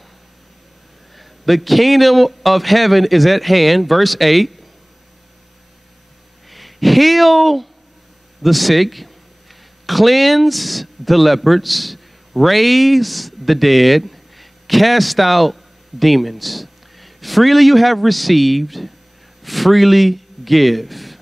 The kingdom of heaven is at hand, verse 8. Heal the sick, cleanse the lepers, raise the dead, cast out demons. Freely you have received, freely give.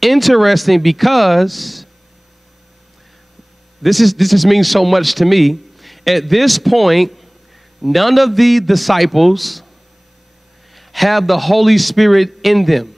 Interesting because this is this just means so much to me. At this point, none of the disciples have the Holy Spirit in them.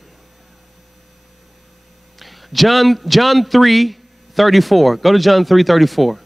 John, John 3 34. Go to John 3 34.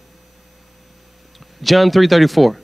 John 3 34.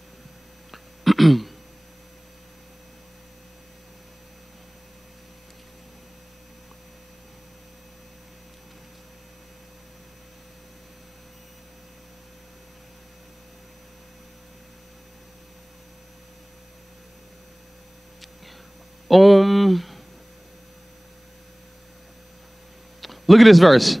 Look at this verse.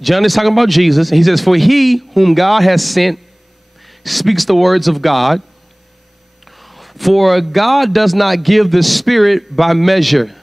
John is talking about Jesus. And he says, For he whom God has sent speaks the words of God. For God does not give the Spirit by measure.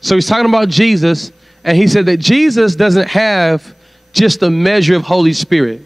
So he's talking about Jesus, and he said that Jesus doesn't have just a measure of Holy Spirit,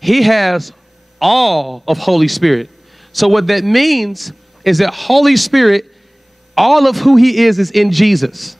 he has all of Holy Spirit. So what that means is that Holy Spirit, all of who he is, is in Jesus.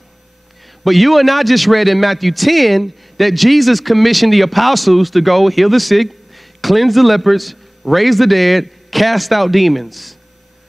But you and I just read in Matthew 10 that Jesus commissioned the apostles to go heal the sick, cleanse the lepers, raise the dead, cast out demons.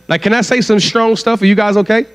Like, can I say some strong stuff? Are you guys okay?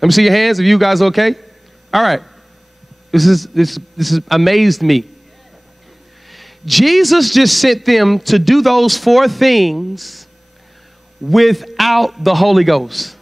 Let me see your hands. Are you guys okay? All right. This is this this is, amazed me. Jesus just sent them to do those four things without the Holy Ghost.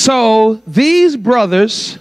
So these brothers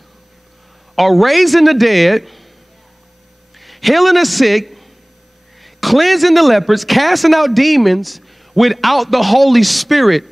are raising the dead, healing the sick, cleansing the lepers, casting out demons without the Holy Spirit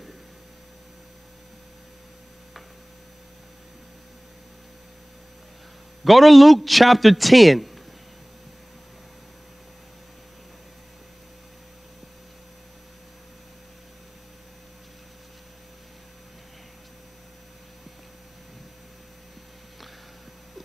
Go to Luke chapter 10.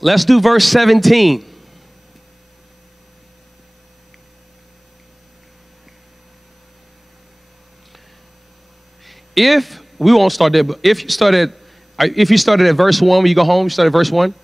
Let's do verse 17. If we won't start there, but if you started, uh, if you started at verse one when you go home, you start at verse one.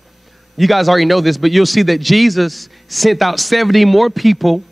You guys already know this, but you'll see that Jesus sent out 70 more people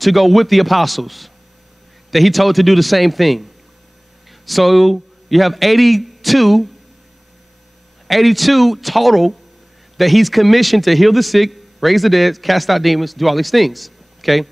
to go with the apostles that he told to do the same thing. So you have 82, 82 total that he's commissioned to heal the sick, raise the dead, cast out demons, do all these things. Okay?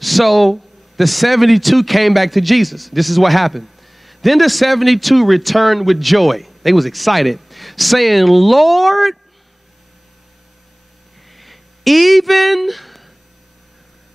So the 72 came back to Jesus. This is what happened. Then the 72 returned with joy. They was excited, saying, Lord, even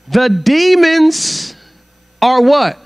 the demons are what?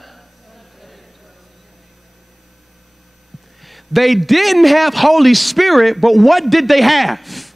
They didn't have Holy Spirit, but what did they have?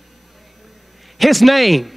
His name.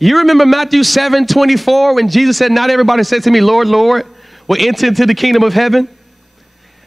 You remember Matthew 7 24 when Jesus said, Not everybody said to me, Lord, Lord, will enter into the kingdom of heaven.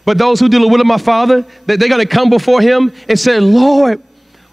But those who do the will of my Father, that they're going to come before him and say, Lord,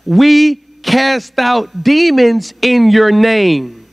we cast out demons in your name,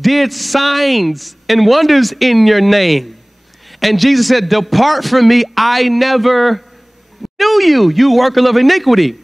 did signs and wonders in your name. And Jesus said, Depart from me, I never knew you, you worker of iniquity.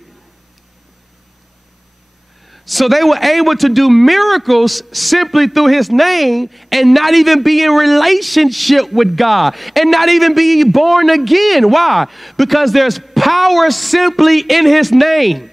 So they were able to do miracles simply through his name and not even be in relationship with God and not even be born again. Why? Because there's power simply in his name.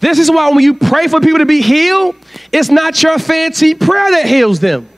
This is why when you pray for people to be healed, it's not your fancy prayer that heals them.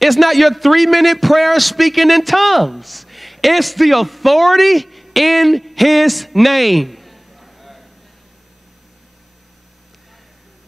It's not your three minute prayer speaking in tongues. It's the authority in his name.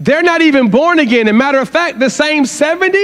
They're not even born again. As a matter of fact, the same 70,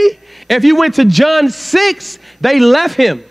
if you went to John 6, they left him.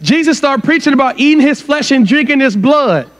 Jesus started preaching about eating his flesh and drinking his blood.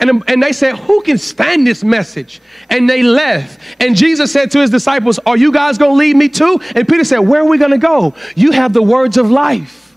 And, and they said, Who can stand this message? And they left. And Jesus said to his disciples, Are you guys going to leave me too? And Peter said, Where are we going to go? You have the words of life.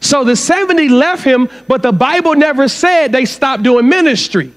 So the 70 left him, but the Bible never said they stopped doing ministry.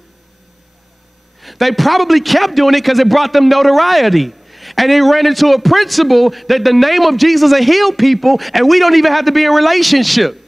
They probably kept doing it because it brought them notoriety. And they ran into a principle that the name of Jesus will heal people, and we don't even have to be in relationship.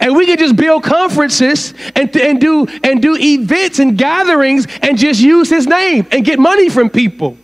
And we can just build conferences and, and, do, and do events and gatherings and just use his name and get money from people.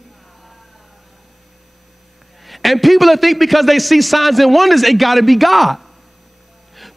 And people that think because they see signs and wonders, it got to be God.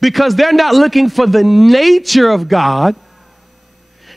Because they're not looking for the nature of God,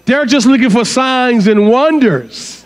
they're just looking for signs and wonders.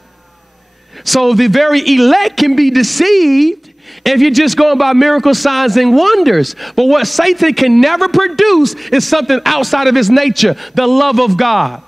So the very elect can be deceived if you're just going by miracle signs and wonders. But what Satan can never produce is something outside of his nature the love of God.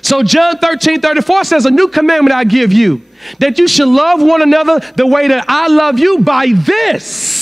So John 13 34 says, A new commandment I give you, that you should love one another the way that I love you by this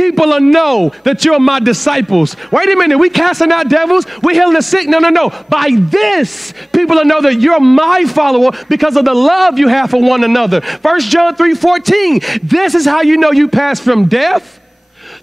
people will know that you're my disciples. Wait a minute, we casting out devils, we healing the sick. No, no, no. By this, people will know that you're my follower because of the love you have for one another. First John 3 14. This is how you know you pass from death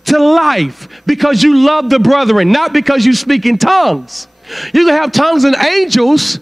to life because you love the brethren, not because you speak in tongues. You can have tongues and angels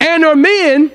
and or men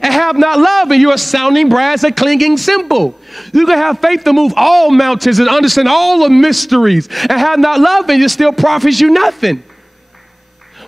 and have not love, and you're sounding brass, a clinging cymbal. You can have faith to move all mountains and understand all the mysteries, and have not love, and it still profits you nothing.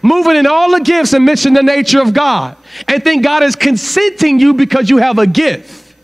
Moving in all the gifts and mention the nature of God, and think God is consenting you because you have a gift.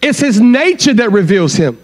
It's His nature that reveals Him.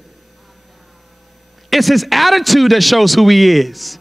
It's His attitude that shows who He is.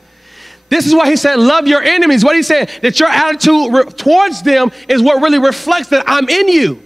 This is why he said, Love your enemies. What he said, that your attitude re- towards them is what really reflects that I'm in you.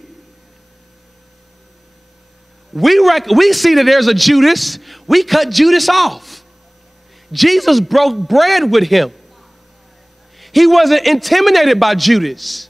We, rec- we see that there's a Judas, we cut Judas off. Jesus broke bread with him. He wasn't intimidated by Judas.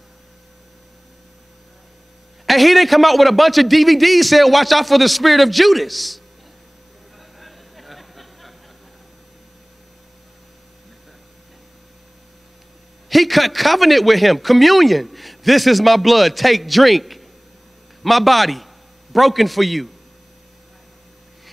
And he didn't come out with a bunch of DVDs saying, Watch out for the spirit of Judas. He cut covenant with him, communion. This is my blood. Take, drink. My body, broken for you.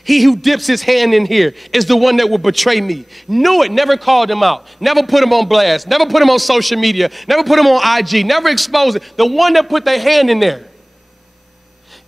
He who dips his hand in here is the one that will betray me. Knew it, never called him out, never put him on blast, never put him on social media, never put him on IG, never exposed it. The one that put their hand in there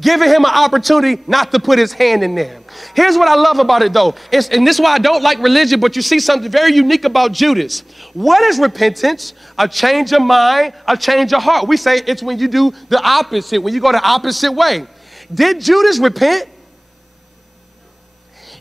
giving him an opportunity not to put his hand in there. Here's what I love about it though, it's, and this is why I don't like religion, but you see something very unique about Judas. What is repentance? A change of mind, a change of heart. We say it's when you do the opposite, when you go the opposite way. Did Judas repent?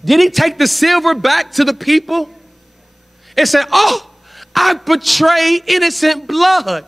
Did he take the silver back to the people and say, Oh, I betrayed innocent blood?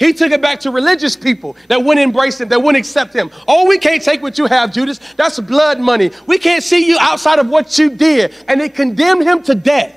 He took it back to religious people that wouldn't embrace him, that wouldn't accept him. Oh, we can't take what you have, Judas. That's blood money. We can't see you outside of what you did. And they condemned him to death.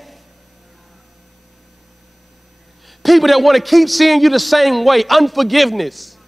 People that want to keep seeing you the same way, unforgiveness.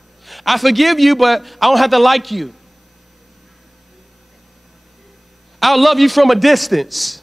I forgive you, but I don't have to like you. I'll love you from a distance.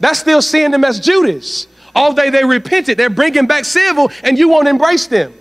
That's still seeing them as Judas. All day they repented. They're bringing back civil, and you won't embrace them.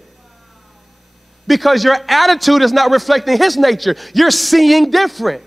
Because your attitude is not reflecting his nature. You're seeing different.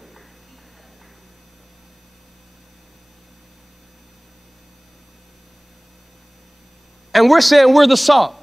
And we're saying we're the salt.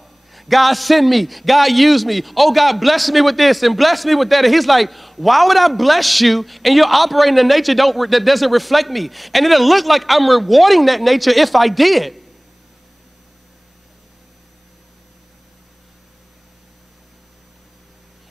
God send me. God use me. Oh, God bless me with this and bless me with that. And he's like, why would I bless you and you're operating a nature that doesn't reflect me? And it'll look like I'm rewarding that nature if I did.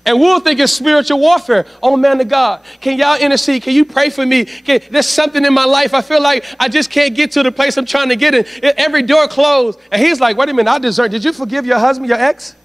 And we'll think it's spiritual warfare. Oh, man of God, can y'all intercede? Can you pray for me? Can, there's something in my life. I feel like I just can't get to the place I'm trying to get in. Every door closed. And he's like, wait a minute, I deserve. Did you forgive your husband, your ex?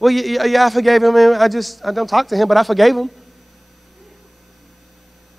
Well, yeah, yeah I forgave him. I just, I don't talk to him, but I forgave him.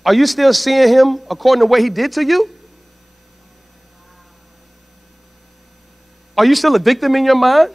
Are you still seeing him according to what he did to you? Are you still a victim in your mind?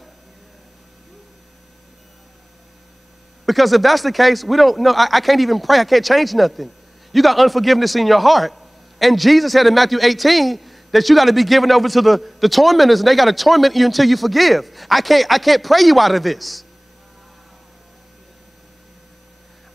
Because if that's the case, we don't know. I, I can't even pray. I can't change nothing. You got unforgiveness in your heart. And Jesus said in Matthew 18 that you got to be given over to the, the tormentors and they got to torment you until you forgive. I can't, I can't pray you out of this.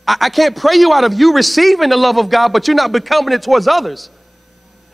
I, I can't pray you out of you receiving the love of God, but you're not becoming it towards others.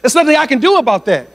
There's nothing I can do about that.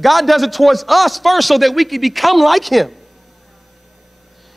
God does it towards us first so that we can become like Him.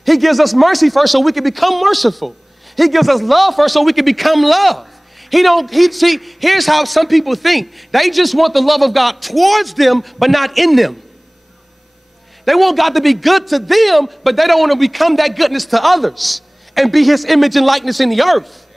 He gives us mercy first so we can become merciful. He gives us love first so we can become love. He don't, he see, here's how some people think. They just want the love of God towards them, but not in them. They want God to be good to them, but they don't want to become that goodness to others and be his image and likeness in the earth.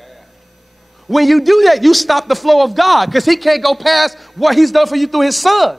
When you do that, you stop the flow of God because he can't go past what he's done for you through his son.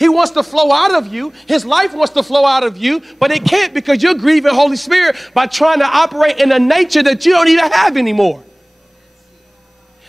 He wants to flow out of you. His life wants to flow out of you, but it can't because you're grieving Holy Spirit by trying to operate in a nature that you don't even have anymore.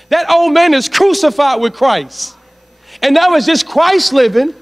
That old man is crucified with Christ. And that was just Christ living,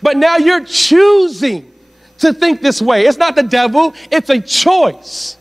but now you're choosing to think this way. It's not the devil, it's a choice.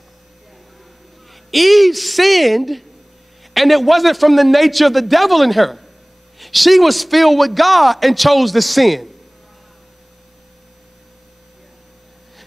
Eve sinned, and it wasn't from the nature of the devil in her. She was filled with God and chose to sin.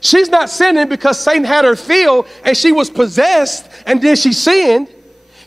She's not sinning because Satan had her filled and she was possessed and then she sinned.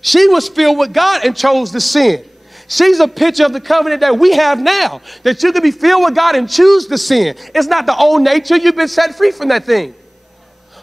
She was filled with God and chose to sin. She's a picture of the covenant that we have now, that you can be filled with God and choose to sin. It's not the old nature. You've been set free from that thing.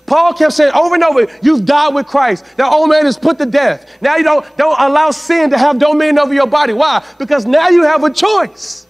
Paul kept saying over and over, you've died with Christ. The old man is put to death. Now you don't, don't allow sin to have dominion over your body. Why? Because now you have a choice.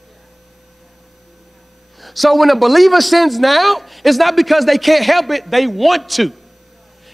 So when a believer sins now, it's not because they can't help it, they want to.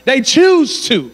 They choose to.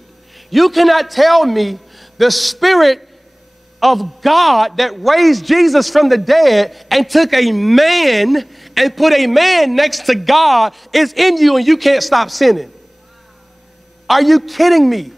You cannot tell me the spirit of God that raised Jesus from the dead and took a man and put a man next to God is in you and you can't stop sinning. Are you kidding me?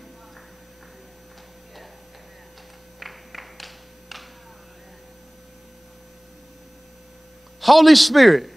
Holy Spirit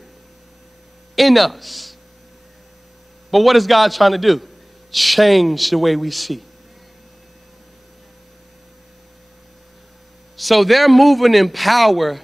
in us. But what is God trying to do? Change the way we see. So they're moving in power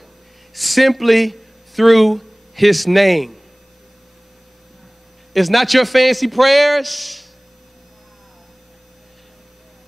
simply through his name. It's not your fancy prayers.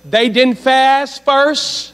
They didn't fast first.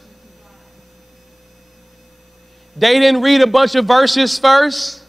They didn't read a bunch of verses first.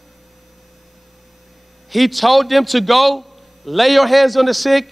He told them to go, lay your hands on the sick,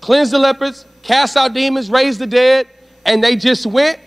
cleanse the lepers, cast out demons, raise the dead, and they just went.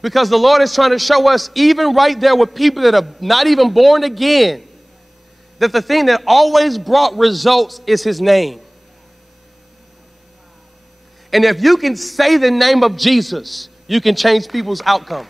Because the Lord is trying to show us, even right there with people that are not even born again, that the thing that always brought results is His name. And if you can say the name of Jesus, you can change people's outcome.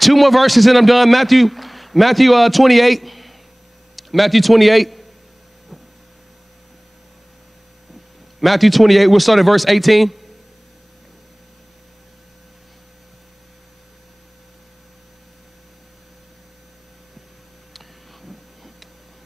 Two more verses and I'm done. Matthew Matthew uh, 28. Matthew 28. Matthew 28, we'll start at verse 18.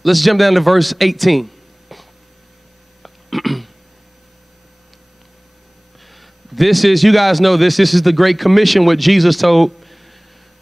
Let's jump down to verse 18. this is, you guys know this, this is the Great Commission, what Jesus told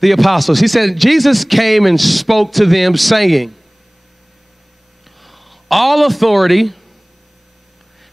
the apostles. He said, Jesus came and spoke to them, saying, All authority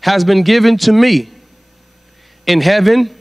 has been given to me in heaven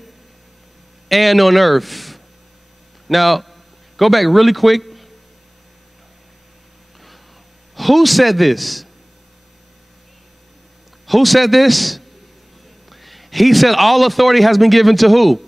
and on earth. Now, go back really quick. Who said this? Who said this? He said, All authority has been given to who?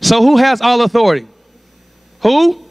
So, who has all authority? Who?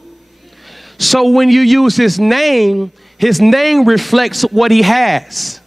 So, when you use his name, his name reflects what he has.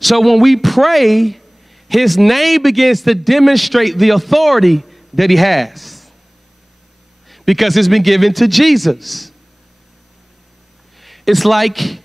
So, when we pray, his name begins to demonstrate the authority that he has because it's been given to Jesus. It's like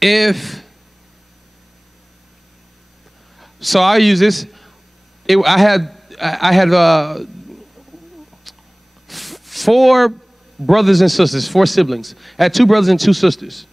if, so I use this. It, I had I had uh, four brothers and sisters, four siblings. I had two brothers and two sisters.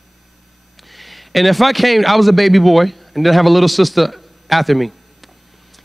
And if I came, I was a baby boy, and then have a little sister after me.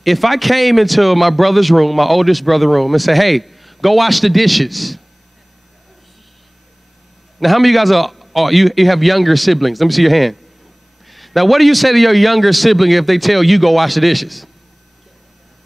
If I came into my brother's room, my oldest brother room, and say, "Hey, go wash the dishes," now how many of you guys are? Oh, you, you have younger siblings? Let me see your hand. Now, what do you say to your younger sibling if they tell you go wash the dishes?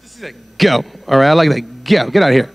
This is a go. All right, I like that. Go. Get out of here.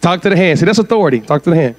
Talk to the hand. See, that's authority. Talk to the hand.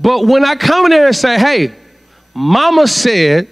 But when I come in there and say, hey, mama said,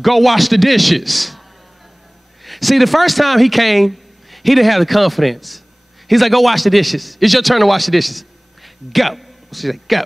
go wash the dishes. See, the first time he came, he didn't have the confidence. He's like, go wash the dishes. It's your turn to wash the dishes. Go. She's like, go.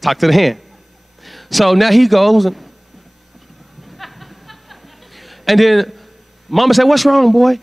Talk to the hand. So now he goes and, then mama said, what's wrong, boy?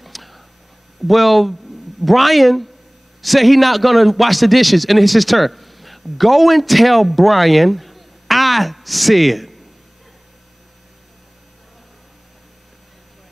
Well, Brian said he's not gonna wash the dishes and it's his turn. Go and tell Brian I said.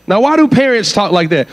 Now, why do parents talk like that?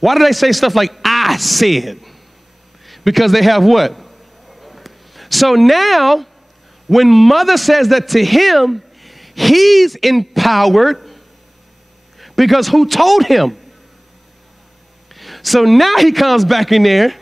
Why do they say stuff like I said? Because they have what? So now, when mother says that to him, he's empowered because who told him? So now he comes back in there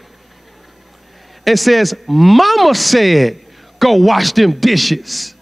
and says, Mama said, go wash them dishes.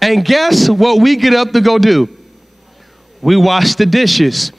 And guess what we get up to go do? We wash the dishes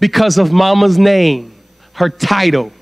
because of Mama's name, her title,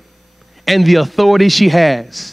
and the authority she has.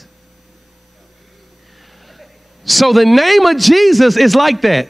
So the name of Jesus is like that.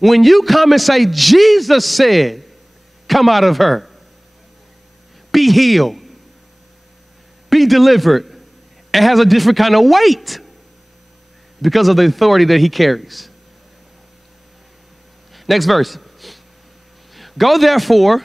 When you come and say, Jesus said, come out of her, be healed, be delivered, it has a different kind of weight because of the authority that he carries. Next verse. Go therefore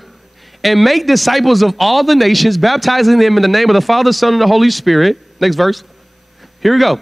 and make disciples of all the nations, baptizing them in the name of the Father, Son, and the Holy Spirit. Next verse. Here we go.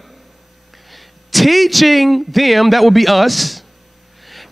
Teaching them, that would be us,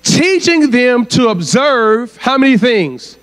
teaching them to observe how many things?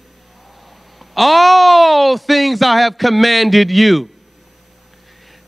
All things I have commanded you.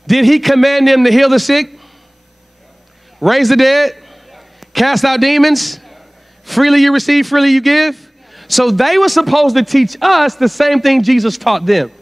Did he command them to heal the sick? Raise the dead? Cast out demons? Freely you receive, freely you give? So they were supposed to teach us the same thing Jesus taught them.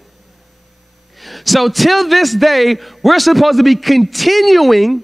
So till this day, we're supposed to be continuing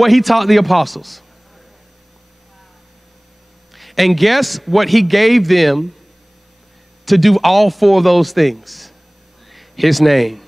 what he taught the apostles. And guess what he gave them to do all four of those things? His name.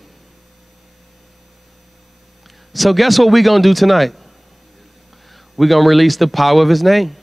So, guess what we're going to do tonight? We're going to release the power of his name.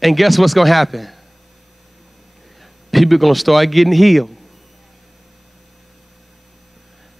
And guess what's going to happen? People are going to start getting healed.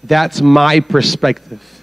That's my perspective.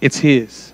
It's his.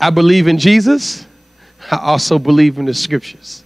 I believe in Jesus. I also believe in the scriptures.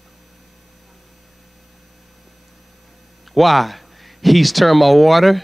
Why? He's turned my water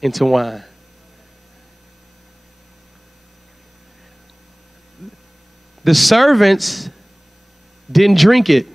into wine. The servants didn't drink it,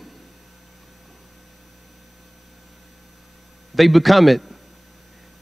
they become it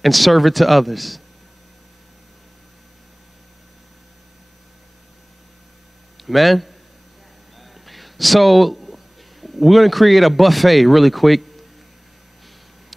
and serve it to others. Man. So we're going to create a buffet really quick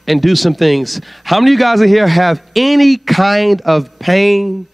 and do some things. How many of you guys in here have any kind of pain,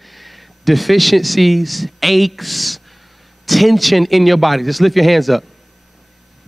deficiencies, aches, tension in your body? Just lift your hands up.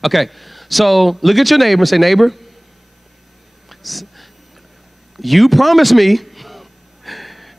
Okay. So look at your neighbor and say, neighbor, you promised me.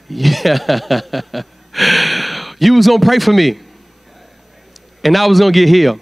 Yeah. you was gonna pray for me. And I was gonna get healed.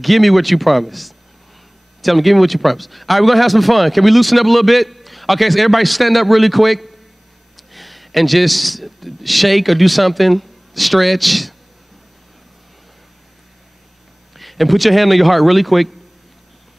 Give me what you promised. Tell them, give me what you promised. All right, we're gonna have some fun. Can we loosen up a little bit? Okay, so everybody stand up really quick and just shake or do something, stretch. And put your hand on your heart really quick.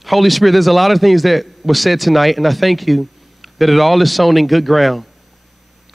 Holy Spirit, there's a lot of things that were said tonight, and I thank you that it all is sown in good ground.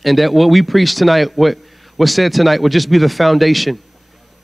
And that what we preach tonight, what was said tonight, will just be the foundation.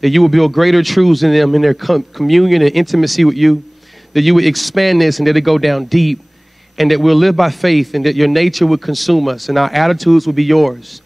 That you will build greater truths in them in their com- communion and intimacy with you. That you would expand this and that it go down deep. And that we'll live by faith and that your nature would consume us and our attitudes will be yours.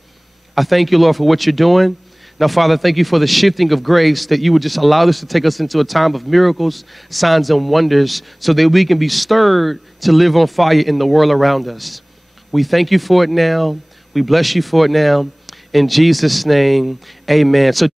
I thank you, Lord, for what you're doing. Now, Father, thank you for the shifting of grace that you would just allow this to take us into a time of miracles, signs, and wonders so that we can be stirred to live on fire in the world around us. We thank you for it now. We bless you for it now. In Jesus' name, amen. So